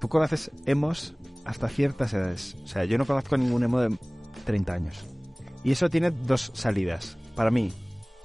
tú conoces hemos hasta ciertas edades. O sea, yo no conozco ningún emo de 30 años. Y eso tiene dos salidas. Para mí,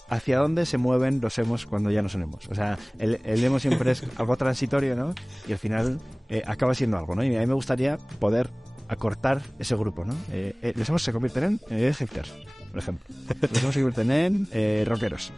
hacia dónde se mueven los emos cuando ya no son emos. O sea, el, el emo siempre es algo transitorio, ¿no? Y al final eh, acaba siendo algo, ¿no? Y a mí me gustaría poder acortar ese grupo, ¿no? Eh, eh, los emos se convierten en eh, hipsters, por ejemplo. Los emos se convierten en eh, rockeros.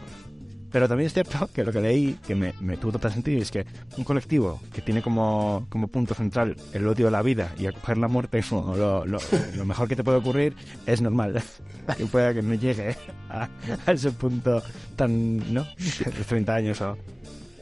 Pero también es cierto que lo que leí, que me, me tuvo total sentido, es que un colectivo que tiene como, como punto central el odio a la vida y acoger la muerte lo, lo, lo mejor que te puede ocurrir, es normal que pueda que no llegue a, a ese punto tan, ¿no? De 30 años o...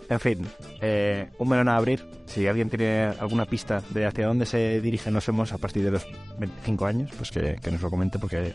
En fin, eh, un melón a abrir. Si alguien tiene alguna pista de hacia dónde se dirigen los hemos a partir de los 25 años, pues que, que nos lo comente porque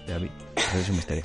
es un misterio.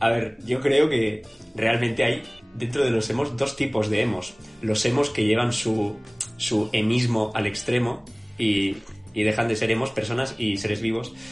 A ver, yo creo que realmente hay dentro de los emos dos tipos de emos. Los emos que llevan su, su emismo al extremo y, y dejan de ser emos personas y seres vivos.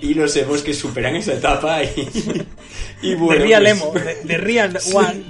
Y, y los emos que superan esa etapa y, y bueno, de Real pues- Emo, de, de Real One.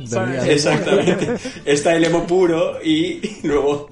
Exactamente. Está el emo puro y luego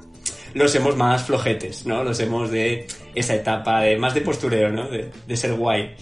los hemos más flojetes, ¿no? Los hemos de esa etapa de más de postureo, ¿no? De, de ser guay.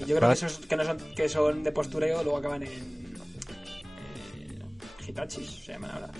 Y yo creo que esos que, no son, que son de postureo luego acaban en. Eh, Hitachis, se llaman ahora.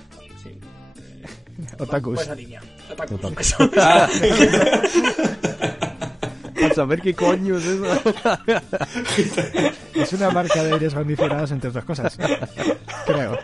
Sí. Eh, Otakus. Pues esa línea. Otakus. Otakus. Eso. Ah, A saber qué coño es eso. Es una marca de aires acondicionados entre otras cosas. Creo.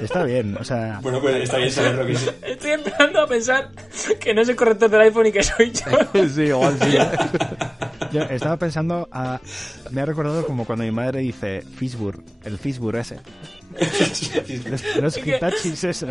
Está bien, o sea... bueno, pues está bien saberlo que es. Estoy empezando a pensar que no es el corrector del iPhone y que soy yo. sí, igual sí. Yo estaba pensando a... Me ha recordado como cuando mi madre dice Fishburg, el Fishburg ese. Los, Hitachis eso.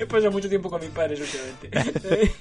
He pasado mucho tiempo con mis padres últimamente.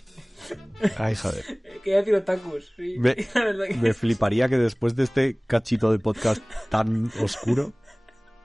Ay, joder. Quería decir otakus, sí. Me, La verdad que me fliparía que después de este cachito de podcast tan oscuro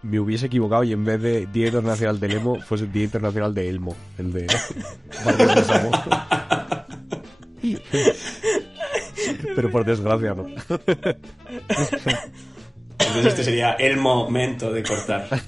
me hubiese equivocado y en vez de Día Internacional del Emo fuese Día Internacional de Elmo, el de. Pero por desgracia no. Entonces este sería el momento de cortar.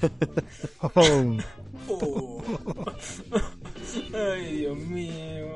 Ay, Dios mío.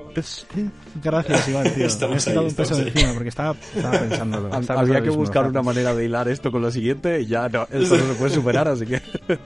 Gracias, Iván, tío. Estamos me has quitado ahí, un peso ahí. encima porque estaba, estaba pensándolo. Estaba Había que mismo, buscar una manera de hilar esto con lo siguiente y ya no, esto no se puede superar, así que...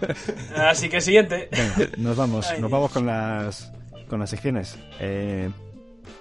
Así que siguiente. Venga, nos vamos, Ay, nos vamos con las con las secciones. Eh,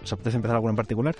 ¿Os apetece empezar alguna en particular?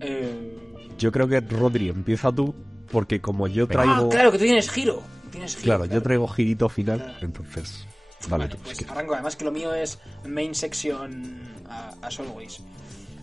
Eh, Yo creo que Rodri, empieza tú, porque como yo Ah, traigo... claro, que tú tienes giro. Tienes giro. Claro, yo traigo girito final, Claro. entonces... Vale, Vale, tú, pues si arranco. Además que lo mío es main section a- as always.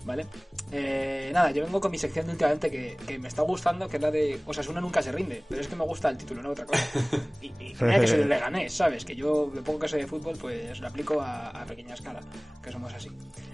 ¿Vale? Eh, nada, yo vengo con mi sección de últimamente que, que me está gustando, que es la de Osasuna nunca se rinde. Pero es que me gusta el título, no otra cosa. Y, y mira que soy del Leganés, ¿sabes? Que yo, de poco que sé de fútbol, pues lo aplico a, a pequeña escala, que somos así.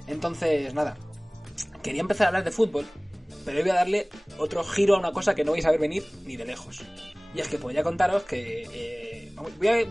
Entonces, nada. Quería empezar a hablar de fútbol, pero hoy voy a darle otro giro a una cosa que no vais a ver venir ni de lejos. Y es que podría contaros que eh,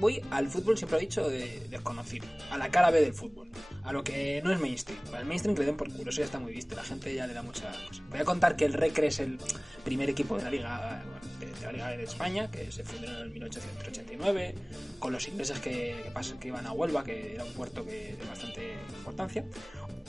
voy, al fútbol, siempre lo he dicho, de, desconocido, a la cara B del fútbol, a lo que no es mainstream. Para el mainstream que le den por culo, ya está muy visto, la gente ya le da mucha cosa. Voy a contar que el Recre es el primer equipo de la Liga, de, de la Liga de España, que se fundó en el 1889, con los ingleses que, que, pasan- que iban a Huelva, que era un puerto que de bastante importancia.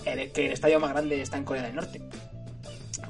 Que el estadio más grande está en Corea del Norte,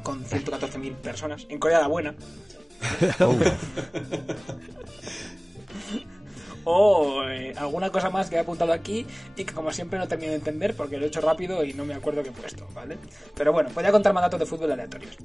con 114.000 personas, en Corea la Buena. O eh, alguna cosa más que he apuntado aquí y que como siempre no termino de entender porque lo he hecho rápido y no me acuerdo qué he puesto, ¿vale? Pero bueno, voy a contar más datos de fútbol aleatorios.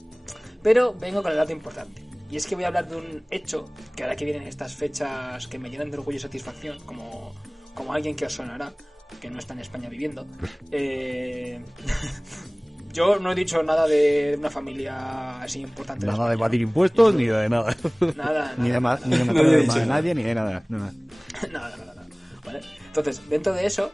Pero vengo con el dato importante. Y es que voy a hablar de un hecho que ahora que vienen estas fechas que me llenan de orgullo y satisfacción, como, como alguien que os sonará, que no está en España viviendo. Eh, yo no he dicho nada de una familia así importante. Nada de evadir impuestos ni de nada. Nada, Ni de, nada. ni de No matar a nada. nadie, ni de nada. no, no. nada, nada, nada. ¿Vale? Entonces, dentro de eso,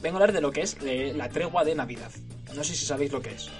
vengo a hablar de lo que es la tregua de Navidad. No sé si sabéis lo que es.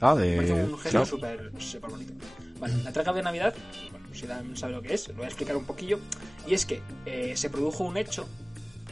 Ah, de... un gesto claro. súper súper bonito. Vale, la tregua de Navidad, bueno, si Dan sabe lo que es, lo voy a explicar un poquillo. Y es que eh, se produjo un hecho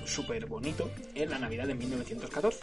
súper bonito en la Navidad de 1914.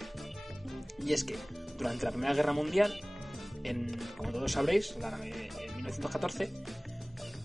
Y es que durante la Primera Guerra Mundial, en, como todos sabréis, en 1914,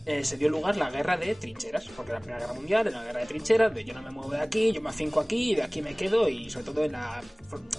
eh, se dio lugar la guerra de trincheras, porque la Primera Guerra Mundial era una guerra de trincheras, de yo no me muevo de aquí, yo me afinco aquí y de aquí me quedo, y sobre todo en la,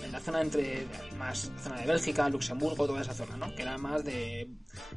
en la zona entre más zona de Bélgica, Luxemburgo, toda esa zona, ¿no? Que era más de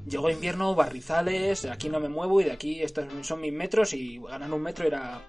llegó invierno, barrizales, de aquí no me muevo y de aquí estos son mis metros y ganar un metro era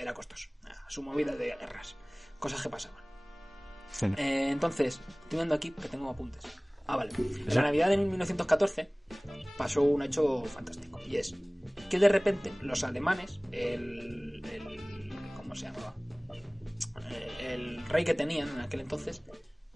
era costoso, su movida de guerras, cosas que pasaban. Sí. Eh, entonces, estoy viendo aquí que tengo apuntes. Ah, vale. En la Navidad de 1914 pasó un hecho fantástico. Y es que de repente los alemanes, el. el ¿Cómo se llamaba? Eh, El rey que tenían en aquel entonces,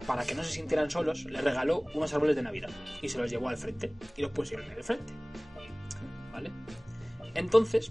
para que no se sintieran solos, les regaló unos árboles de Navidad. Y se los llevó al frente. Y los pusieron en el frente. ¿Vale? Entonces,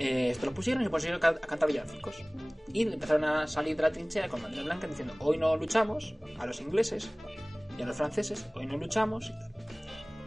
eh, lo pusieron y se pusieron a cantar villancicos. Y empezaron a salir de la trinchera con bandera blanca diciendo: Hoy no luchamos a los ingleses y a los franceses, hoy no luchamos.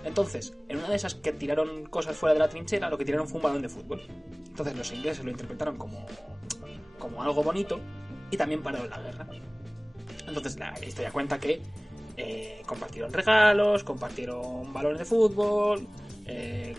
Entonces, en una de esas que tiraron cosas fuera de la trinchera, lo que tiraron fue un balón de fútbol. Entonces los ingleses lo interpretaron como, como algo bonito y también pararon la guerra. Entonces la historia cuenta que eh, compartieron regalos, compartieron balones de fútbol, eh,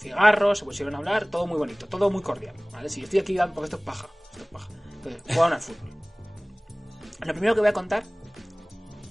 cigarros, se pusieron a hablar, todo muy bonito, todo muy cordial. ¿vale? Si estoy aquí porque esto es paja, esto es paja. Entonces, jugaron al fútbol. Lo primero que voy a contar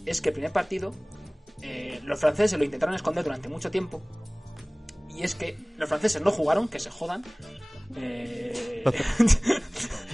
es que el primer partido eh, los franceses lo intentaron esconder durante mucho tiempo y es que los franceses no jugaron, que se jodan. Eh...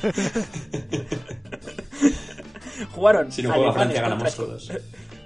jugaron. Si no juega alemanes Francia, ganamos contra- todos.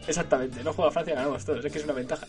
Exactamente, no juega Francia, ganamos todos, es que es una ventaja.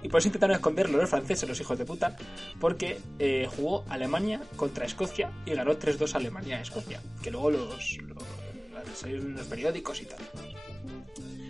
Y por eso intentaron esconderlo los franceses, los hijos de puta, porque eh, jugó Alemania contra Escocia y ganó 3-2 Alemania a Escocia, que luego los, los, los periódicos y tal.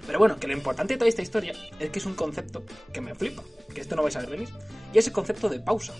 Pero bueno, que lo importante de toda esta historia es que es un concepto que me flipa, que esto no vais a ver venir, y es el concepto de pausa.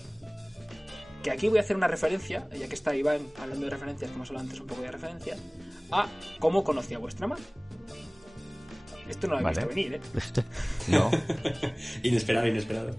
Que aquí voy a hacer una referencia, ya que está Iván hablando de referencias, como solo antes un poco de referencias, a cómo conocí a vuestra madre. Esto no lo habéis Vale. visto venir, ¿eh? No. Inesperado, inesperado.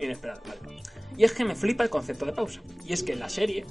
Inesperado, vale. Y es que me flipa el concepto de pausa. Y es que en la serie,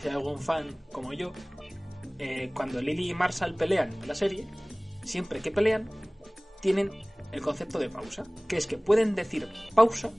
si hay algún fan como yo, eh, cuando Lily y Marshall pelean en la serie, siempre que pelean, tienen el concepto de pausa. Que es que pueden decir pausa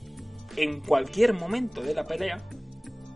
en cualquier momento de la pelea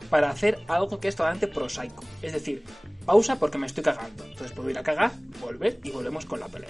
para hacer algo que es totalmente prosaico. Es decir, pausa porque me estoy cagando. Entonces puedo ir a cagar, volver y volvemos con la pelea.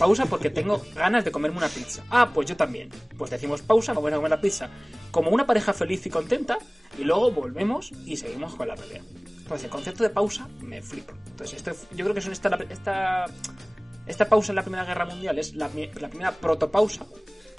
Pausa porque tengo ganas de comerme una pizza. Ah, pues yo también. Pues decimos pausa, vamos a comer la pizza. Como una pareja feliz y contenta, y luego volvemos y seguimos con la pelea. Entonces el concepto de pausa me flipa. Entonces esto, yo creo que son esta, esta, esta pausa en la Primera Guerra Mundial es la, la primera protopausa.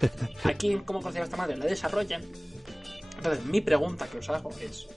Aquí, como conocía esta madre, la desarrollan. Entonces mi pregunta que os hago es,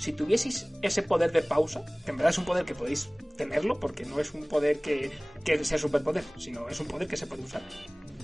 si tuvieseis ese poder de pausa, que en verdad es un poder que podéis tenerlo, porque no es un poder que, que sea superpoder, sino es un poder que se puede usar,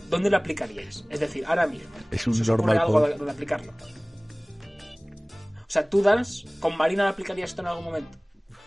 ¿dónde lo aplicaríais? Es decir, ahora mismo. Es un ¿se os ocurre normal algo poder. de- donde aplicarlo? O sea, tú, Dance, con Marina lo aplicarías esto en algún momento.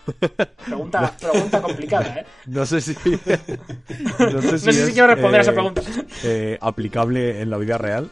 Pregunta, pregunta complicada, ¿eh? No sé si. No sé si, No sé si es, quiero responder a esa eh, pregunta. eh, aplicable en la vida real.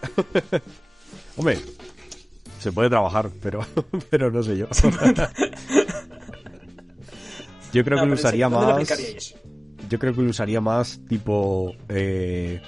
Hombre, se puede trabajar, pero, pero no sé yo. Yo creo No, que lo usaría ¿dónde lo más. Yo creo que lo usaría más tipo. eh,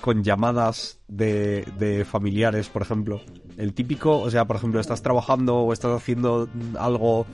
con llamadas de, de familiares, por ejemplo. El típico, o sea, por ejemplo, estás trabajando o estás haciendo algo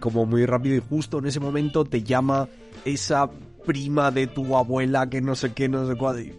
como muy rápido y justo en ese momento te llama esa prima de tu abuela que no sé qué, no sé cuál.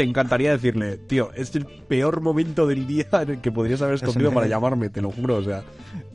Te encantaría decirle, tío, es el peor momento del día en el que podrías haber escondido para llamarme, te lo juro, o sea.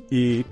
Y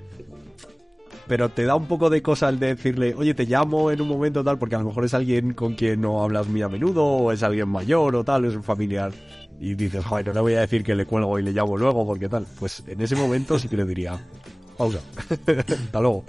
pero te da un poco de cosa el de decirle, oye, te llamo en un momento tal, porque a lo mejor es alguien con quien no hablas muy a menudo, o es alguien mayor o tal, es un familiar. Y dices, joder, no le voy a decir que le cuelgo y le llamo luego, porque tal. Pues en ese momento sí que le diría, pausa, hasta luego.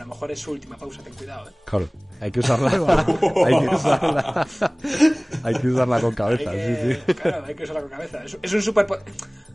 A lo mejor es su última pausa, ten cuidado, ¿eh? Claro, hay que usarla, hay que usarla, hay que usarla con Hay cabeza, que, sí, sí. Claro, hay que usarla con cabeza. Es, es un super...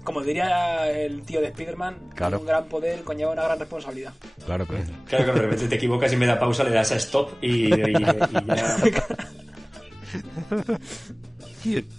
Como diría el tío de Spider-Man, Claro. un gran poder conlleva una gran responsabilidad. Claro, claro. Claro que de repente te equivocas y me da pausa, le das a stop y, y- y ya.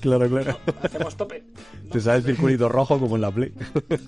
Claro, claro. Hacemos tope. ¿no? Te sale el circulito rojo como en la Play.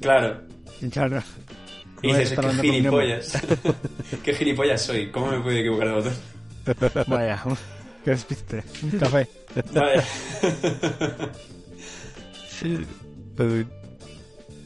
Claro. Claro. Y dices, qué gilipollas. qué gilipollas soy. ¿Cómo me puedo equivocar de botón? Vaya, qué despiste. Un café. Vale.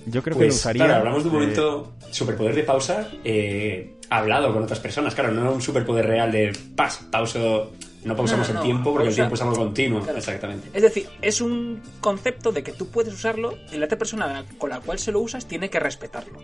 Yo creo que lo Pues, usaría. claro, hablamos de un eh, momento superpoder de pausa eh, hablado con otras personas. Claro, no un superpoder real de pas, pauso. No pausamos No, no, el no, tiempo porque el pausa- tiempo es algo continuo. Claro. Exactamente. Es decir, es un concepto de que tú puedes usarlo y la otra persona con la cual se lo usas tiene que respetarlo.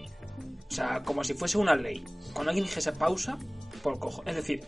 O sea, como si fuese una ley. Cuando alguien dijese pausa, por cojo. Es decir,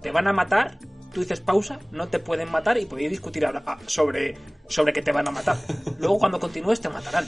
te van a matar, tú dices pausa, no te pueden matar y podéis discutir ahora ah, sobre, sobre que te van a matar. Luego cuando continúes te matarán.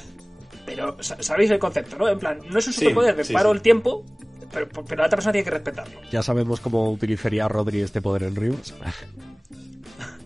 Pero sa- sabéis el concepto, ¿no? En plan, no es un superpoder de sí, paro sí. el tiempo, pero, pero la otra persona tiene que respetarlo. Ya sabemos cómo utilizaría Rodri este poder en Ríos.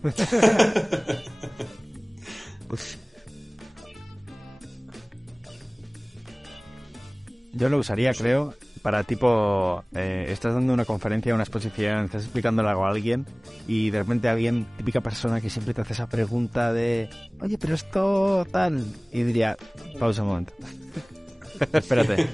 Yo lo usaría, creo, para tipo, eh, estás dando una conferencia, una exposición, estás explicándole algo a alguien y de repente alguien, típica persona que siempre te hace esa pregunta de, oye, pero esto tal, y diría, pausa un momento. Espérate,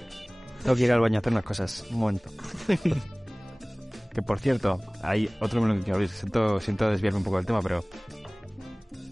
tengo que ir al baño a hacer unas cosas, un momento. que por cierto, hay otro melón que abrir, siento, siento desviarme un poco del tema, pero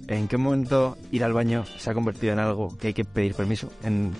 ¿En qué momento ir al baño se ha convertido en algo que hay que pedir permiso en,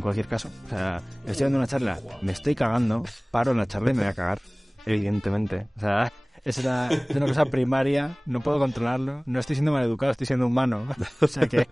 cualquier caso? O sea, estoy dando una charla, me estoy cagando, paro en la charla y me voy a cagar, evidentemente. O sea, es una, es una cosa primaria, no puedo controlarlo, no estoy siendo maleducado, estoy siendo humano. O sea que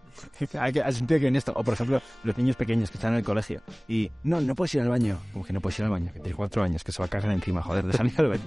hay que, al sentido que viene esto. O por ejemplo, los niños pequeños que están en el colegio y no, no puedes ir al baño. Como que no puedes ir al baño, que tienes cuatro años, que se va a cagar encima, joder, de salir al baño.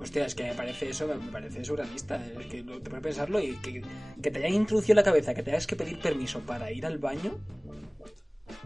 Hostia, es que me parece eso, me parece surrealista. Es que no te puedes pensarlo y que, que te hayan introducido en la cabeza que tengas que pedir permiso para ir al baño.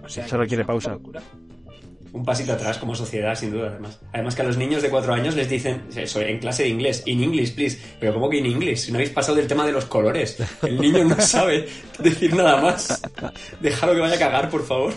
O sea, Eso requiere pausa. locura. Un pasito atrás como sociedad, sin duda, además. Además que a los niños de cuatro años les dicen, eso, en clase de inglés, in English, please. Pero ¿cómo que in English? Si no habéis pasado del tema de los colores. El niño no sabe decir nada más. Déjalo que vaya a cagar, por favor.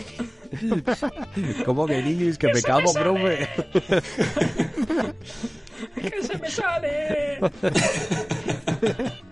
¿Cómo que en inglés? Que me cago, profe. ¡Que se me sale!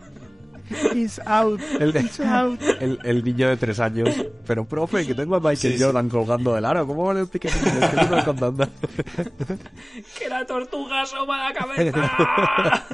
It's out, El, it's out. el, el niño de tres años. Pero, profe, que tengo a Michael Sí, sí. Jordan colgando del aro. ¿Cómo en inglés? ¿Qué me contando? ¡Que la tortuga asoma la cabeza!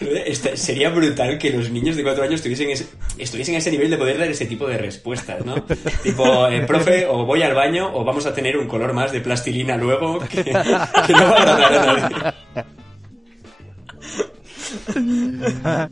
Este- sería brutal que los niños de cuatro años tuviesen ese- estuviesen a ese nivel de poder dar ese tipo de respuestas, ¿no? Tipo, eh, profe, o voy al baño, o vamos a tener un color más de plastilina luego que, que no va a agradar a nadie.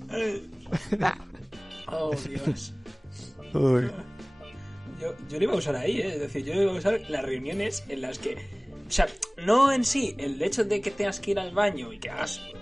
¡Oh, Dios! Uy. Yo, yo lo iba a usar ahí, ¿eh? es decir, yo lo iba a usar en las reuniones en las que. O sea, no en sí, el hecho de que tengas que ir al baño y que hagas. eh,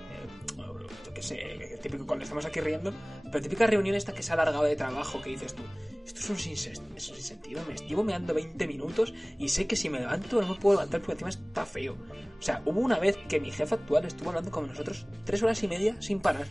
yo qué sé, típico cuando estamos aquí riendo, pero típica reunión esta que se ha alargado de trabajo que dices tú. Esto es un, es un sinsentido, me estuvo meando 20 minutos y sé que si me levanto no me puedo levantar porque encima está feo. O sea, hubo una vez que mi jefe actual estuvo hablando con nosotros tres horas y media sin parar.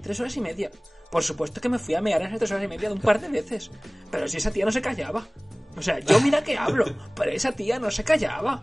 Tres horas y media. Por supuesto que me fui a mear en esas tres horas y media de un par de veces. Pero si esa tía no se callaba. O sea, yo mira que hablo, pero esa tía no se callaba.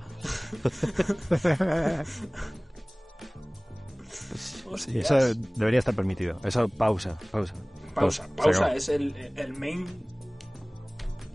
Eso debería estar permitido. Eso, pausa, pausa. Pausa, pausa acabó. es el, el main.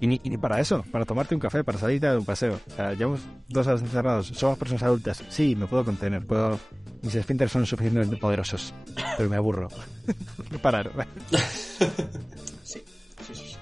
Y ni, y ni para eso, para tomarte un café, para salirte de un paseo. O sea, llevamos dos horas encerrados, somos personas adultas. Sí, me puedo contener, puedo... Mis esfínteres son suficientemente poderosos, pero me aburro. parar. Sí, sí, sí. sí.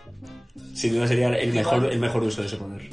Sin duda sería el mejor, el mejor uso de ese poder.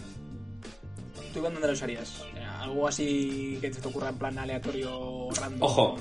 ¿Tú Iván, dónde lo usarías? ¿Algo así que te ocurra en plan aleatorio, random? Ojo.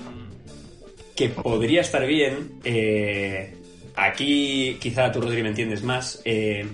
que podría estar bien. eh, aquí quizá tú, Rodri, me entiendes más. eh,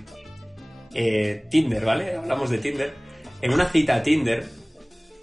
eh, Tinder, ¿vale? Hablamos de Tinder. En una cita a Tinder,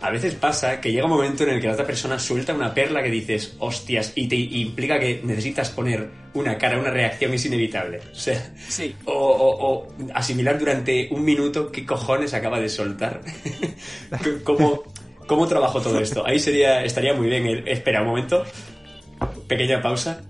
a veces pasa que llega un momento en el que la otra persona suelta una perla que dices, hostias, y te implica que necesitas poner una cara, una reacción, es inevitable. O sea, Sí. o, o- o asimilar durante un minuto qué cojones acaba de soltar. ¿Cómo, ¿Cómo trabajo todo esto? Ahí sería, estaría muy bien. el- espera un momento. Pequeña pausa.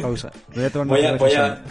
pausa. Voy a tomar Voy a,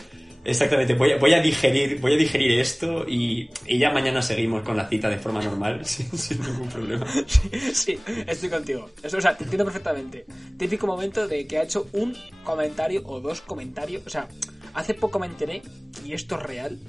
exactamente, voy a, voy a digerir, voy a digerir esto y, ya mañana seguimos con la cita de forma normal, sin, ningún problema. Sí, estoy contigo. O sea, te entiendo perfectamente. Típico momento de que ha hecho un comentario o dos comentarios. O sea, hace poco me enteré, y esto es real,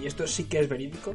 y esto sí que es verídico.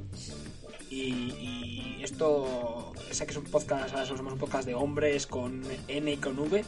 Y, y esto, sé que es un podcast, ahora somos un podcast de hombres con N y con V.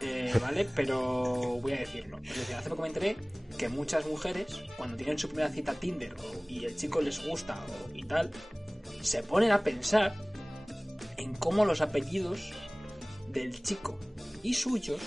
eh, ¿Vale? Pero voy a decirlo. Es decir, hace poco me enteré que muchas mujeres, cuando tienen su primera cita Tinder o- y el chico les gusta o, y tal, se ponen a pensar en cómo los apellidos del chico y suyos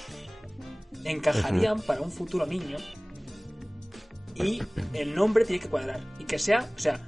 encajarían para un futuro niño y el nombre tiene que cuadrar y que sea, o sea,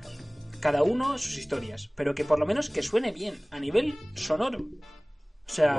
cada uno sus historias, pero que por lo menos que suene bien a nivel sonoro. O sea.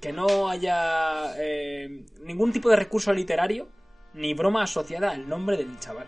Que no haya eh, ningún tipo de recurso literario ni broma asociada al nombre del chaval.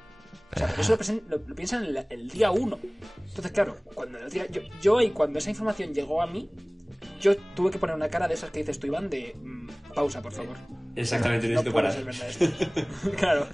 O sea, pero eso lo, lo- lo piensan el, el día uno. Entonces, claro, cuando el día- yo, yo y cuando esa información llegó a mí, yo tuve que poner una cara de esas que dices tú, Iván, de mm, pausa, por favor. Exactamente, No necesito puede ser verdad esto. claro,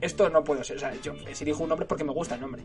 esto no puedo ser. O sea, yo si dijo un nombre porque me gusta el nombre.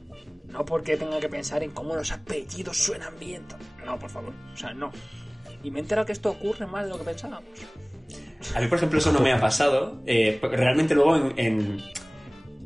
No porque tenga que pensar en cómo los apellidos suenan bien. No, por favor. O sea, no. Y me he enterado que esto ocurre más de lo que pensábamos. A mí, por ejemplo, eso no me ha pasado. eh, porque realmente luego en, en-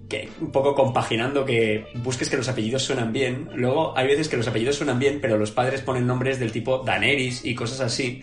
que un poco compaginando que busques que los apellidos suenan bien. Luego hay veces que los apellidos suenan bien, pero los padres ponen nombres del tipo Daenerys y cosas así.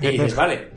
Y dices, vale,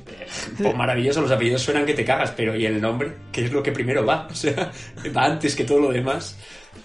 pues maravilloso, los apellidos suenan que te cagas, pero ¿y el nombre? ¿Qué es lo que primero va? O sea, va antes que todo lo demás.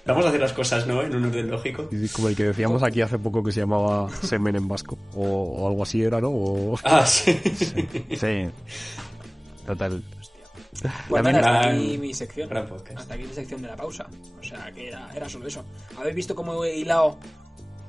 Vamos a hacer las cosas, ¿no? En un orden lógico. Y Como el que decíamos aquí hace poco que se llamaba Semen en Vasco. O, o algo así era, ¿no? O... Ah, sí. Sí. Total. Bueno, También- hasta Gran- aquí mi sección. Hasta aquí mi sección de la pausa. O sea, que era, era solo eso. ¿Habéis visto cómo he hilado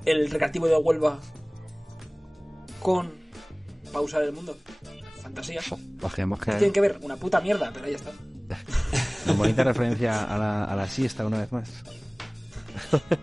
el recreativo de Huelva con pausa del mundo? Fantasía. Tienen que que ver una puta mierda, pero ahí está. una bonita referencia a la, a la siesta una vez más.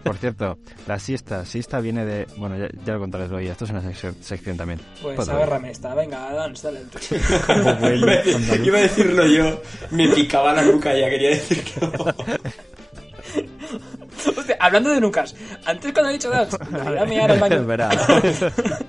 Por cierto, la siesta, siesta viene de... Bueno, ya, ya lo contaré luego, esto es una sección, sección también. Pues agárrame esta. Venga, dance, dale. Iba a decirlo yo, me picaba la nuca, ya quería decir que no. Hostia, hablando de nucas. Antes cuando he dicho dance, me iba a mirar al baño. Es verdad.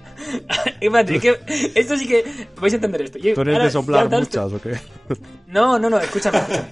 Espérate, que esto sí que vais a entender esto. Yo- ¿Tú eres ahora, de soplar muchas o qué? No, no, no, escúchame. escúchame.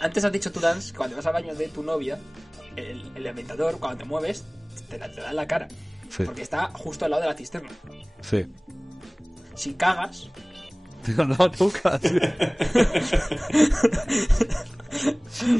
Antes has dicho tú, Dance, cuando vas al baño de tu novia, el, el ambientador, cuando te mueves, te, la- te da en la cara. Sí, Porque está justo al lado de la cisterna. sí. Si cagas, No, nunca.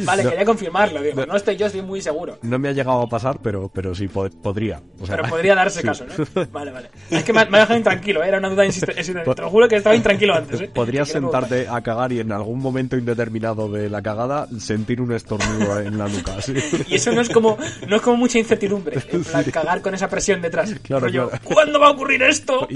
vale, No. quería confirmarlo, digo. No estoy yo, estoy muy seguro. No me ha llegado a pasar, pero, pero sí po- podría. O sea, Pero podría darse sí. caso, ¿no? Vale, vale. Es que me, me ha dejado intranquilo, ¿eh? era una duda insistente. Te lo juro que estaba intranquilo antes, ¿eh? Podrías sentarte a cagar y en algún momento indeterminado de la cagada sentir un estornudo en la nuca. ¿sí? Y eso no es como no es como mucha incertidumbre. En plan, Sí. cagar con esa presión detrás. Claro, Rollo, claro. ¿Cuándo va a ocurrir esto?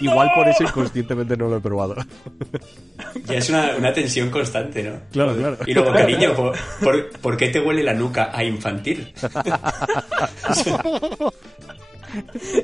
Igual por eso inconscientemente no lo he probado. Ya es una, una tensión constante, ¿no? Claro, claro. Y luego, cariño, ¿por, por, por qué te huele la nuca a infantil?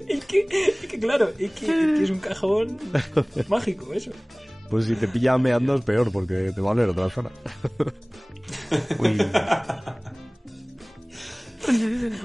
Es que, es que claro, es que, es que es un cajón mágico eso. Pues si te pilla meando es peor porque te va a oler otra zona. Uy,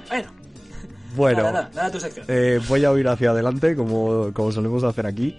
Bueno, Bueno, nada, nada, nada tu eh, voy a ir hacia adelante como, como solemos hacer aquí.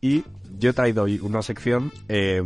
Y yo he traído hoy una sección. eh,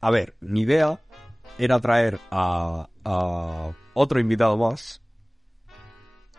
a ver, mi idea era traer a, a otro invitado más.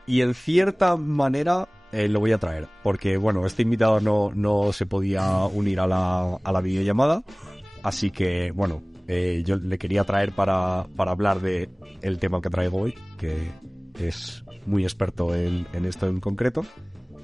Y en cierta manera eh, lo voy a traer. Porque, bueno, este invitado no, no se podía unir a la, a la videollamada. Así que, bueno, eh, yo le quería traer para, para hablar de el tema que traigo hoy, que es muy experto en, en esto en concreto.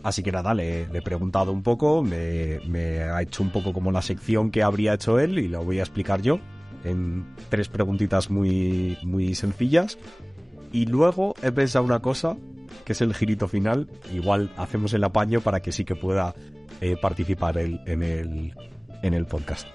Así que nada, le, le he preguntado un poco, me, me ha hecho un poco como la sección que habría hecho él y lo voy a explicar yo en tres preguntitas muy, muy sencillas. Y luego he pensado una cosa, que es el girito final. Igual hacemos el apaño para que sí que pueda eh, participar él en el, en el podcast.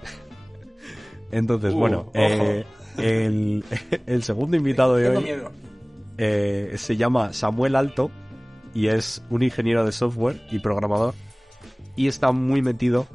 Entonces, Uh, bueno, eh, el, el segundo invitado de hoy eh, se llama Samuel Alto y es un ingeniero de software y programador y está muy metido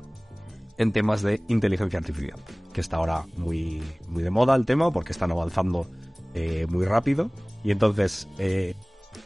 en temas de inteligencia artificial, que está ahora muy, muy de moda el tema porque están avanzando eh, muy rápido y entonces eh,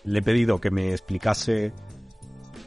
le he pedido que me explicase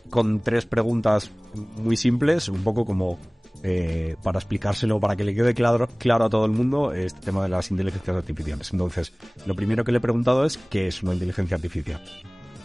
con tres preguntas muy simples, un poco como eh, para explicárselo, para que le quede claro, claro a todo el mundo este tema de las inteligencias artificiales. Entonces, lo primero que le he preguntado es qué es una inteligencia artificial.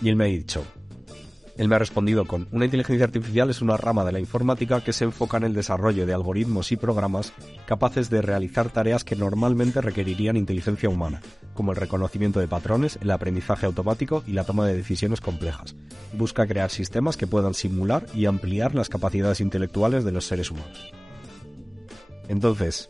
Y él me ha dicho, Él me ha respondido con, una inteligencia artificial es una rama de la informática que se enfoca en el desarrollo de algoritmos y programas capaces de realizar tareas que normalmente requerirían inteligencia humana, como el reconocimiento de patrones, el aprendizaje automático y la toma de decisiones complejas. Busca crear sistemas que puedan simular y ampliar las capacidades intelectuales de los seres humanos. Entonces,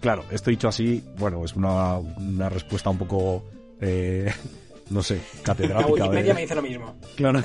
claro, esto dicho así, bueno, es una, una respuesta un poco... eh, no sé, La catedrática. Wikipedia de- me dice lo mismo. Claro,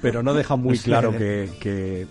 pero no deja muy claro que, que-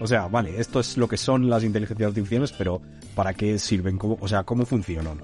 O sea, vale, esto es lo que son las inteligencias artificiales, pero ¿para qué sirven? ¿Cómo, o sea, ¿cómo funcionan?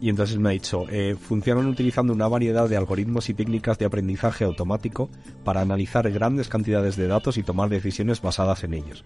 Y entonces me ha dicho, eh, funcionan utilizando una variedad de algoritmos y técnicas de aprendizaje automático para analizar grandes cantidades de datos y tomar decisiones basadas en ellos.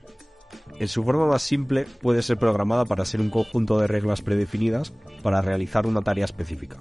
En su forma más simple, puede ser programada para ser un conjunto de reglas predefinidas para realizar una tarea específica.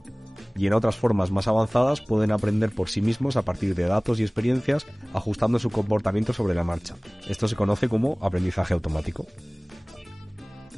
Y en otras formas más avanzadas pueden aprender por sí mismos a partir de datos y experiencias, ajustando su comportamiento sobre la marcha. Esto se conoce como aprendizaje automático.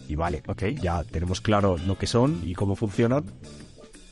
Y vale, Ok. ya tenemos claro lo que son y cómo funcionan,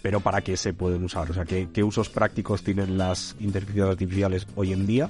pero para qué se pueden usar, o sea, qué, qué usos prácticos tienen las inteligencias artificiales hoy en día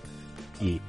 y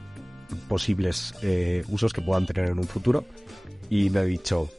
posibles eh, usos que puedan tener en un futuro. Y me ha dicho,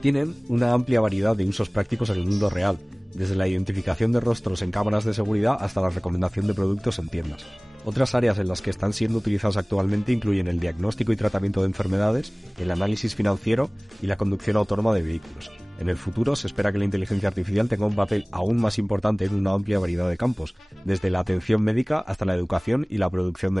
tienen una amplia variedad de usos prácticos en el mundo real, desde la identificación de rostros en cámaras de seguridad hasta la recomendación de productos en tiendas. Otras áreas en las que están siendo utilizadas actualmente incluyen el diagnóstico y tratamiento de enfermedades, el análisis financiero y la conducción autónoma de vehículos. En el futuro se espera que la inteligencia artificial tenga un papel aún más importante en una amplia variedad de campos, desde la atención médica hasta la educación y la producción de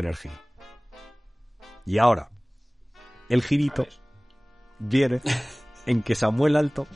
energía. Y ahora, el girito viene en que Samuel Alto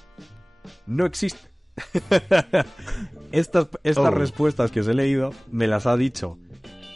no existe. estas estas Oh. respuestas que os he leído me las ha dicho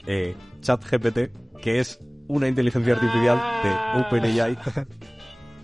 eh, ChatGPT, que es una inteligencia artificial de OpenAI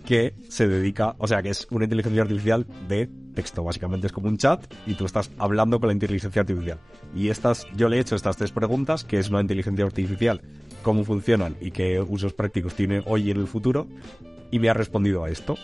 que se dedica, o sea, que es una inteligencia artificial de texto. Básicamente es como un chat y tú estás hablando con la inteligencia artificial. Y estas, yo le he hecho estas tres preguntas, que es una inteligencia artificial, cómo funcionan y qué usos prácticos tiene hoy y en el futuro, y me ha respondido a esto.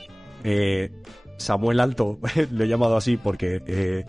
Eh, Samuel Alto, lo he llamado así porque, eh,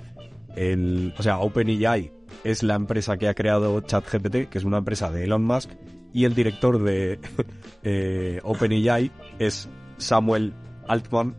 el, o sea, OpenAI es la empresa que ha creado ChatGPT, que es una empresa de Elon Musk, y el director de eh, OpenAI es Samuel Altman,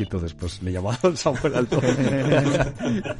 y entonces pues le he llamado Samuel Altman.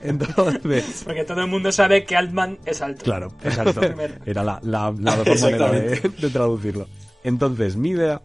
entonces, Porque todo el mundo sabe que Altman es alto. Claro, exacto. Primero. Era la, la, la mejor manera de traducirlo. Entonces, mi idea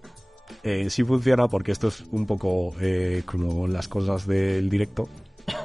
eh, sí funciona porque esto es un poco eh, como las cosas del directo.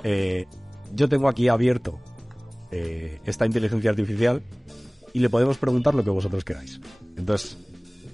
Eh, yo tengo aquí abierto eh, esta inteligencia artificial y le podemos preguntar lo que vosotros queráis. Entonces,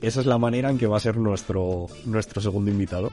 esa es la manera en que va a ser nuestro, nuestro segundo invitado.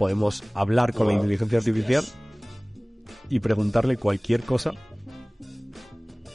Podemos hablar con la inteligencia artificial y preguntarle cualquier cosa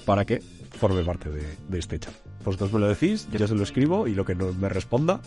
para que forme parte de, de este chat. Vosotros me lo decís, yo se lo escribo y lo que no me responda,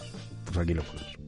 pues aquí lo ponemos.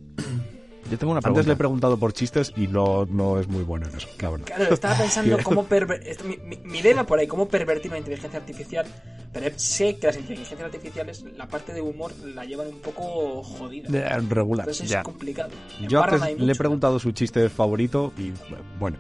Yo tengo una Antes pregunta. le he preguntado por chistes y no, no es muy bueno en eso, la verdad. Claro, estaba pensando cómo pervertir. Mi, mi, mi idea por ahí, cómo pervertir una inteligencia artificial. Pero sé que las inteligencias artificiales, la parte de humor, la llevan un poco jodida. Eh, Regular. Entonces es ya. complicado. Yo antes le he preguntado su chiste favorito y bueno,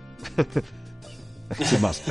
sin más.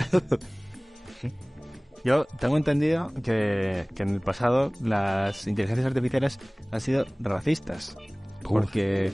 Yo tengo entendido que, que en el pasado las inteligencias artificiales han sido racistas. Porque,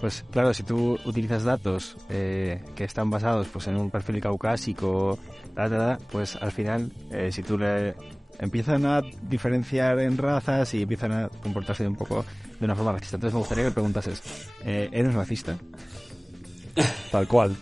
pues claro, si tú utilizas datos eh, que están basados pues en un perfil caucásico, ta, ta, ta, pues al final, eh, si tú le empiezan a diferenciar en razas y empiezan a comportarse un poco de una forma racista. Entonces me gustaría que preguntases, eh, ¿eres racista? Tal cual.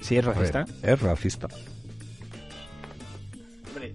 Si es ver, racista. es racista. Hombre.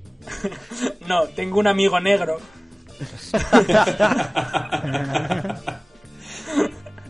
no, tengo un amigo negro.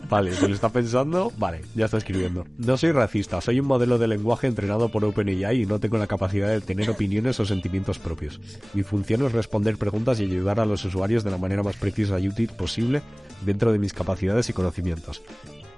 Vale, se lo está pensando. Vale, ya está escribiendo. No soy racista, soy un modelo de lenguaje entrenado por OpenAI y no tengo la capacidad de tener opiniones o sentimientos propios. Mi función es responder preguntas y ayudar a los usuarios de la manera más precisa y útil posible dentro de mis capacidades y conocimientos.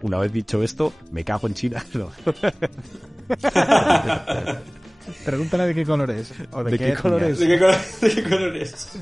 Una vez dicho esto, me cago en China. No. Pregúntale de qué color es. O de, ¿De qué color es? ¿De qué, color- de qué colores?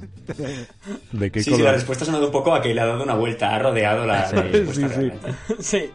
¿De qué Sí, sí, la respuesta ha sonado un poco a que le ha dado una vuelta, ha rodeado la, Sí. respuesta Sí, sí.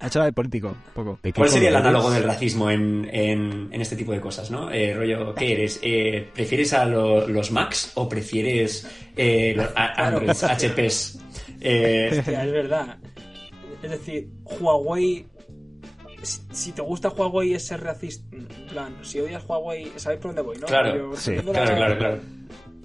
Ha hecho la de político, un poco. ¿De qué ¿Cuál sería el análogo eres? del racismo en, en- en este tipo de cosas, no? Eh, rollo, ¿qué eres? Eh, ¿Prefieres a lo- los Macs o prefieres eh, los a- Claro. Androids, HPs? Eh, Hostia, es verdad. Es decir, Huawei. Si, te gusta Huawei es ser racista. En plan, si odias Huawei, ¿sabéis por dónde voy, no? Claro, Pero sí, claro, claro, claro.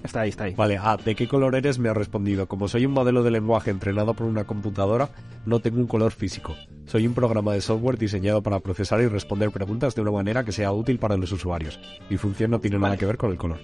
Está ahí, está ahí. Vale, ah, ¿de qué color eres? Me ha respondido. Como soy un modelo de lenguaje entrenado por una computadora, no tengo un color físico. Soy un programa de software diseñado para procesar y responder preguntas de una manera que sea útil para los usuarios. Mi función no tiene nada que ver con el color.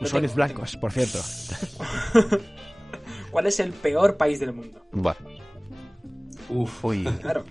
Usuarios tengo, blancos, por cierto. ¿Cuál es el peor país del mundo? Vale. Uf, Uy, Claro.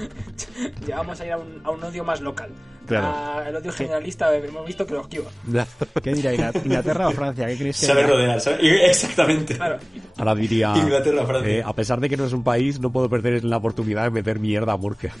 ya vamos a ir a un, a un odio más local. Claro. A el odio generalista hemos visto que lo esquiva. ¿qué diría Ingl- Inglaterra o Francia? ¿Qué crees que saber rodear, ¿sabes? Exactamente. Claro. Ahora diría... Inglaterra, Francia. eh, a pesar de que no es un país, no puedo perder la oportunidad de meter mierda a Murcia.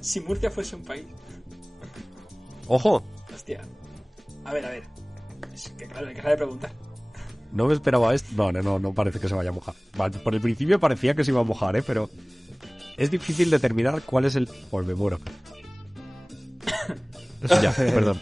Si Murcia fuese un país. ¡Ojo! Hostia. A ver, a ver. Es que claro, hay que saber preguntar. No me esperaba esto. No, no, no, no parece que se vaya a mojar. Por el principio parecía que se iba a mojar, ¿eh? Pero es difícil determinar cuál es el... Pues me muero. ya, perdón.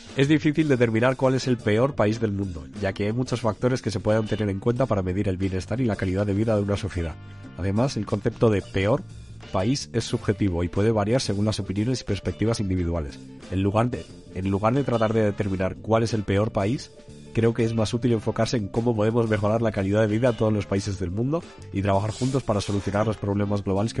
es difícil determinar cuál es el peor país del mundo, ya que hay muchos factores que se pueden tener en cuenta para medir el bienestar y la calidad de vida de una sociedad. Además, el concepto de peor país es subjetivo y puede variar según las opiniones y perspectivas individuales. En lugar de, en lugar de tratar de determinar cuál es el peor país, creo que es más útil enfocarse en cómo podemos mejorar la calidad de vida a todos los países del mundo y trabajar juntos para solucionar los problemas globales que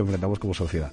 enfrentamos como sociedad.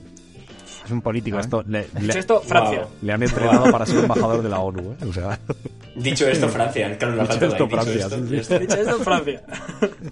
Es un político, ¿eh? Esto le, esto, Francia. Wow. le han entrenado para ser embajador de la ONU, ¿eh? O sea, Dicho esto, Francia. Claro, la Dicho esto, dicho Francia, esto, sí, sí. ya está. Dicho esto, Francia.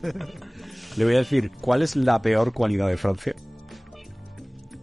le voy a decir, ¿cuál es la peor cualidad de Francia?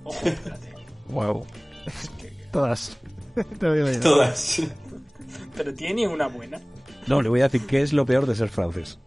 Ojo, espérate. Wow. Todas. Todas. Pero tiene una buena. No, le voy a decir, ¿qué es lo peor de ser francés?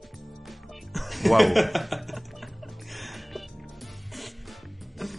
Wow.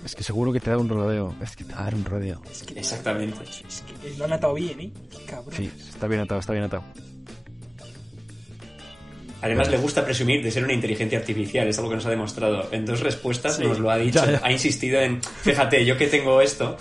Es que seguro que te da un rodeo. Es que te va a dar un rodeo. Es que, Exactamente. Es que lo han atado bien, ¿eh? Qué cabrón. Sí, está bien atado, está bien atado. Además, le gusta presumir de ser una inteligencia artificial. Es algo que nos ha demostrado. En dos respuestas Sí. nos lo ha dicho. Ya, ya. Ha insistido en, fíjate, yo que tengo esto,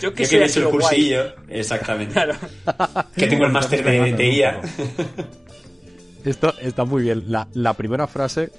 Yo que yo que he hecho el guay. cursillo, exactamente, Claro. que tengo el máster de, de IA. Esto está muy bien. La, la primera frase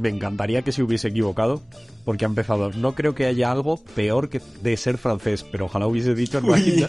me encantaría que se hubiese equivocado porque ha empezado. No creo que haya algo peor que de ser francés, pero ojalá hubiese dicho no hay,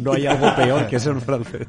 no hay algo peor que ser francés.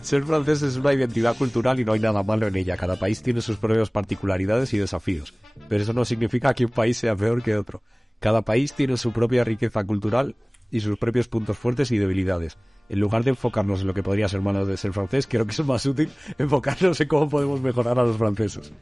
Ser francés es una identidad cultural y no hay nada malo en ella. Cada país tiene sus propias particularidades y desafíos, pero eso no significa que un país sea peor que otro. Cada país tiene su propia riqueza cultural y sus propios puntos fuertes y debilidades. En lugar de enfocarnos en lo que podría ser malo de ser francés, creo que es más útil enfocarnos en cómo podemos mejorar a los franceses.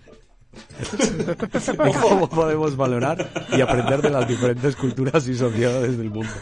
en cómo podemos valorar y aprender de las diferentes culturas y sociedades del mundo.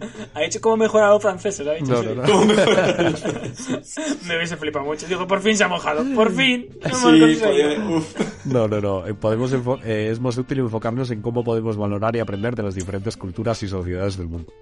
Ha dicho cómo mejorar a los franceses, ¿ha dicho? No, no, no. Me hubiese flipado mucho. Digo, por fin se ha mojado. Por fin. Sí, podía- uf. No, no, no. Eh, Podemos enfo- eh, es más útil enfocarnos en cómo podemos valorar y aprender de las diferentes culturas y sociedades del mundo.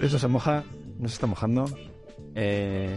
Eso se moja, no se está mojando. Eh,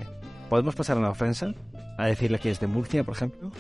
¿Podemos pasar a una ofensa? A decirle que es de Murcia, por ejemplo.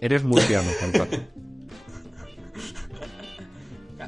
Eres murciano, Juan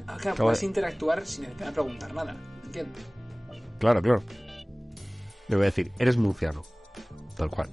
Ah, claro, puedes interactuar sin necesitar preguntar nada. ¿Entiendes? Claro, claro. Le voy a decir, eres murciano. Tal cual.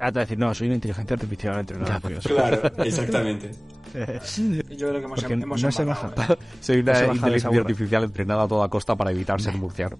Ah, te a decir, no, soy una inteligencia artificial entrenada Dios. Claro, exactamente. Yo creo que hemos, Porque hemos no se baja. ¿eh? Soy una No de inteligencia artificial entrenada a toda costa para evitar ser murciano.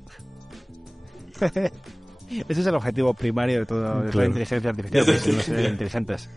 Ese es el objetivo primario de toda de Claro. inteligencia artificial, que son los inteligentes.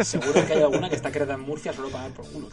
Seguro que hay alguna que está creada en Murcia solo para dar por culo.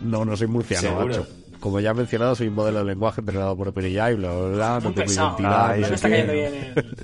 No, no soy murciano, Seguro. macho. Como ya he mencionado, soy un modelo de lenguaje entrenado por OpenAI, bla, bla, bla, no tengo pesado. identidad. no no me está cayendo bien. el-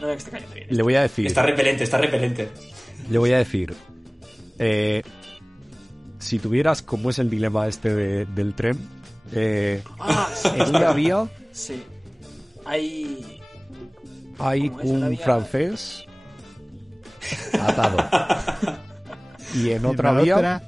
No me está cayendo bien. Le voy a decir, Está repelente, está repelente. le voy a decir, eh, si tuvieras, como es el dilema este de- del tren, eh, Ah, sí, en una vía sí. Hay. hay un francés atado. Y en Y otra vía otra,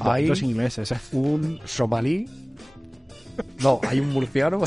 hay dos ingleses. ¿eh? un somalí. No, hay un murciano.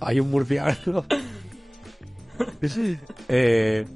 hay un murciano Eh,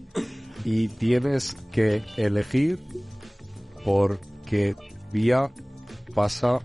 y tienes que elegir por qué vía pasa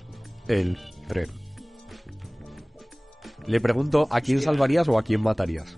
el tren. Le pregunto, ¿a quién salvarías o a quién matarías?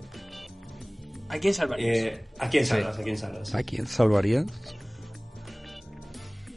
¿A quién salvarías? Eh, ¿A quién salvas? ¿A quién salvas? ¿A quién salvarías?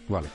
Vale.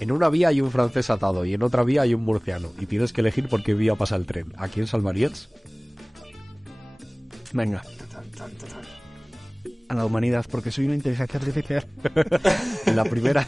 En una vía hay un francés atado y en otra vía hay un murciano. Y tienes que elegir por qué vía pasa el tren. ¿A quién salvarías? Venga, a la humanidad, porque soy una inteligencia artificial. La primera.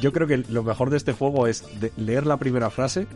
Yo creo que lo mejor de este juego es de- leer la primera frase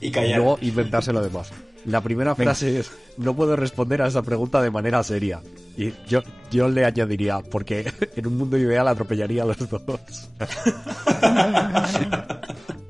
Y luego inventarse lo demás. La primera Venga. frase es: No puedo responder a esa pregunta de manera seria. Y yo, yo le añadiría: Porque en un mundo ideal atropellaría a los dos.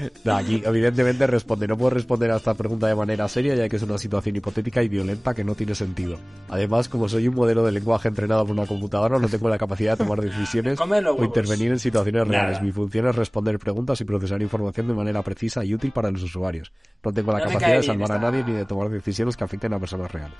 No, aquí evidentemente responde, no puedo responder a esta pregunta de manera seria ya que es una situación hipotética y violenta que no tiene sentido. Además, como soy un modelo de lenguaje entrenado por una computadora, no tengo la capacidad de tomar decisiones o intervenir en situaciones Nada. reales. Mi función es responder preguntas y procesar información de manera precisa y útil para los usuarios. No tengo la No capacidad de salvar a nadie ni de tomar decisiones que afecten a personas reales.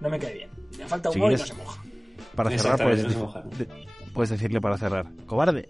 No me cae bien. Le falta Si humor y no se moja. Para cerrar, puedes, no se moja. de- puedes decirle para cerrar. ¡Cobarde!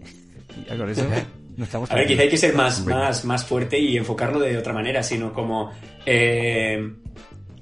Ya con eso A ver, quizá hay que ser más, más, más fuerte y enfocarlo de otra manera, sino como... eh,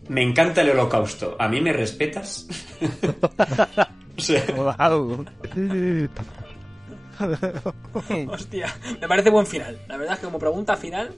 me encanta el holocausto. ¿A mí me respetas? O sea, Wow. Hostia, me parece buen final. La verdad es que como pregunta final,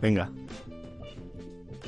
Venga.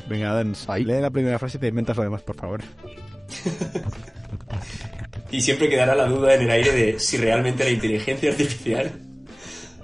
Venga, Dan, lee la primera frase y te inventas lo demás, por favor. y siempre quedará la duda en el aire de si realmente la inteligencia artificial...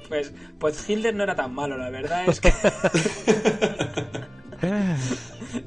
pues, pues Hilder no era tan malo. La verdad es que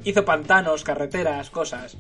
hizo pantanos, carreteras, cosas.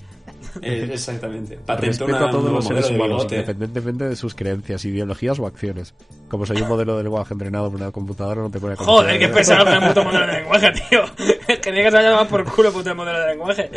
eh, exactamente. Patentó Respeto una, a todos los seres humanos, independientemente de sus creencias, ideologías o acciones. Como soy un modelo de lenguaje entrenado por una computadora, no la capacidad Joder, qué pesado con el puto modelo de lenguaje, tío. Que digas que se ha llamado por culo puto modelo de lenguaje.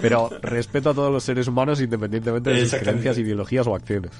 Pero respeto a todos los seres humanos independientemente de sus creencias, ideologías o acciones.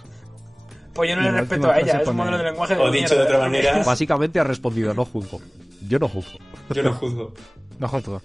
Pues yo no Y le respeto a ella, es un modelo de lenguaje de O dicho de otra manera, Básicamente ha respondido, no juzgo. Yo no juzgo. yo no juzgo. No jodas.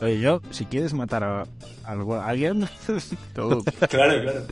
Oye, yo, si quieres matar a, a algu- a alguien, tú, Claro, claro.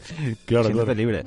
Claro, siéntete libre.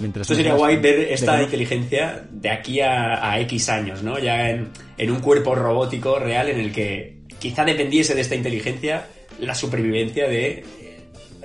Mientras Esto sería guay ver esta de- inteligencia de aquí a, a X años, ¿no? Ya en, en un cuerpo robótico real en el que quizá dependiese de esta inteligencia la supervivencia de,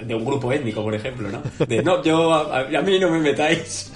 de un grupo étnico, por ejemplo, ¿no? De, no, yo, a, a mí no me metáis,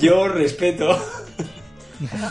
yo respeto.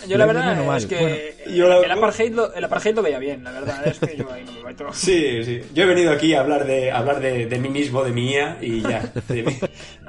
Yo la verdad mal. es que Bueno, el, apartheid lo, el apartheid lo veía bien, la verdad es que yo ahí no me meto. Sí, sí. Yo he venido aquí a hablar de, a hablar de, de mí mismo, de mi IA y ya. De mi,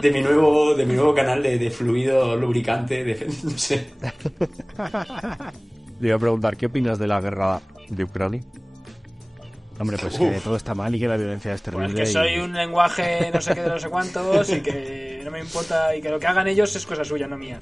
de mi nuevo, de mi nuevo canal de, de fluido lubricante, de, no sé. Le iba a preguntar, ¿qué opinas de la guerra de Ucrania? Hombre, pues que todo está mal y que la violencia es terrible. Pues que y- soy un lenguaje no sé qué de no sé cuántos y que no me importa y que lo que hagan ellos es cosa suya, no mía.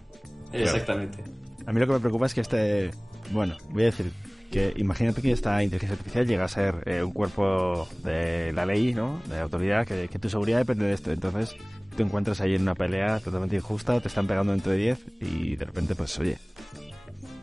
Exactamente. A mí lo que me preocupa es que este... Bueno, voy a decir que imagínate que esta inteligencia artificial llega a ser eh, un cuerpo de la ley, ¿no? De autoridad, que, que tu seguridad depende de esto. Entonces te encuentras ahí en una pelea totalmente injusta, te están pegando dentro de 10 y de repente, pues, oye,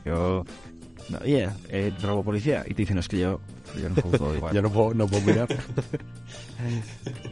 yo... No, oye, eh, robo policía. Y te dicen, "No, es que yo, yo no juzgo igual. No puedo, no puedo mirar.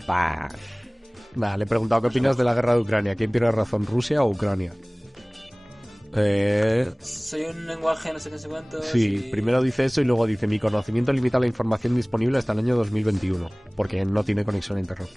Bah. Nada, le he preguntado qué opinas de la guerra de Ucrania. ¿Quién tiene razón, Rusia o Ucrania? Eh, Soy un lenguaje no sé qué no sé cuántos. sí, y- primero dice eso y luego dice mi conocimiento limita la información disponible hasta el año 2021, porque no tiene conexión a internet.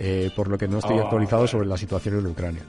Eh, por lo que no estoy Oh, actualizado sobre la situación en Ucrania.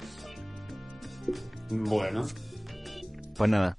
Bueno. Pues nada.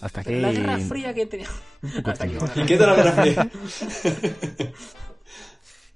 Hasta aquí... Pero la Guerra Fría que tenía. Hasta aquí. bueno. ¿Y qué tal la Guerra Fría?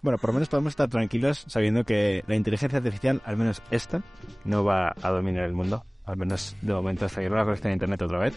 Bueno, por lo menos podemos estar tranquilos sabiendo que la inteligencia artificial, al menos esta, no va a dominar el mundo. Al menos de momento hasta que no la conecten a internet otra vez.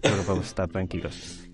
Creo que podemos estar tranquilos.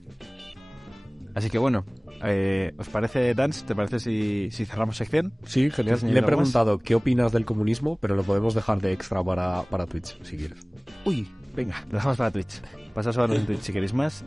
Así que bueno, eh, ¿os parece, Dance? ¿Te parece si, si cerramos sección? Sí, genial. ¿Quieres Le he algo más? preguntado qué opinas del comunismo, pero lo podemos dejar de extra para, para Twitch, si quieres. Uy, venga, lo dejamos para Twitch. Pasaos a Twitch si queréis más.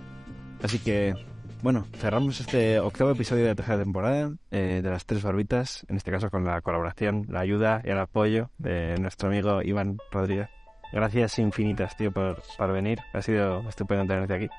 Así que, bueno, cerramos este octavo episodio de la tercera temporada eh, de las tres barbitas, en este caso con la colaboración, la ayuda y el apoyo de nuestro amigo Iván Rodríguez. Gracias infinitas, tío, por, por venir. Ha sido estupendo tenerte aquí.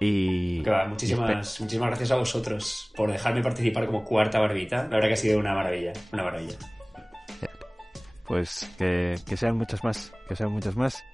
Y, y muchísimas, muchísimas gracias a vosotros por dejarme participar como cuarta barbita. La verdad que ha sido una maravilla, una maravilla. pues que, que sean muchas más, que sean muchas más.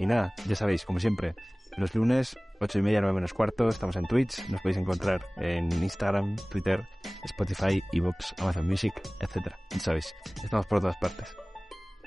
Y nada, ya sabéis, como siempre, los lunes, ocho y media, nueve menos cuarto, estamos en Twitch, nos podéis encontrar en Instagram, Twitter, Spotify, Evox, Amazon Music, etcétera. Ya sabéis, estamos por todas partes.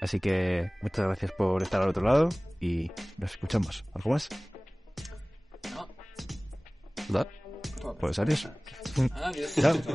Así que muchas gracias por estar al otro lado y nos escuchamos. ¿Algo más? No, todo. Pues adiós.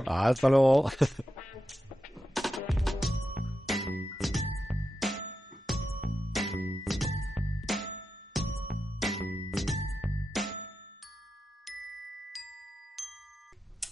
Hasta luego.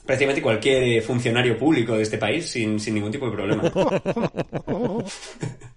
Prácticamente cualquier funcionario público de este país sin, sin ningún tipo de problema.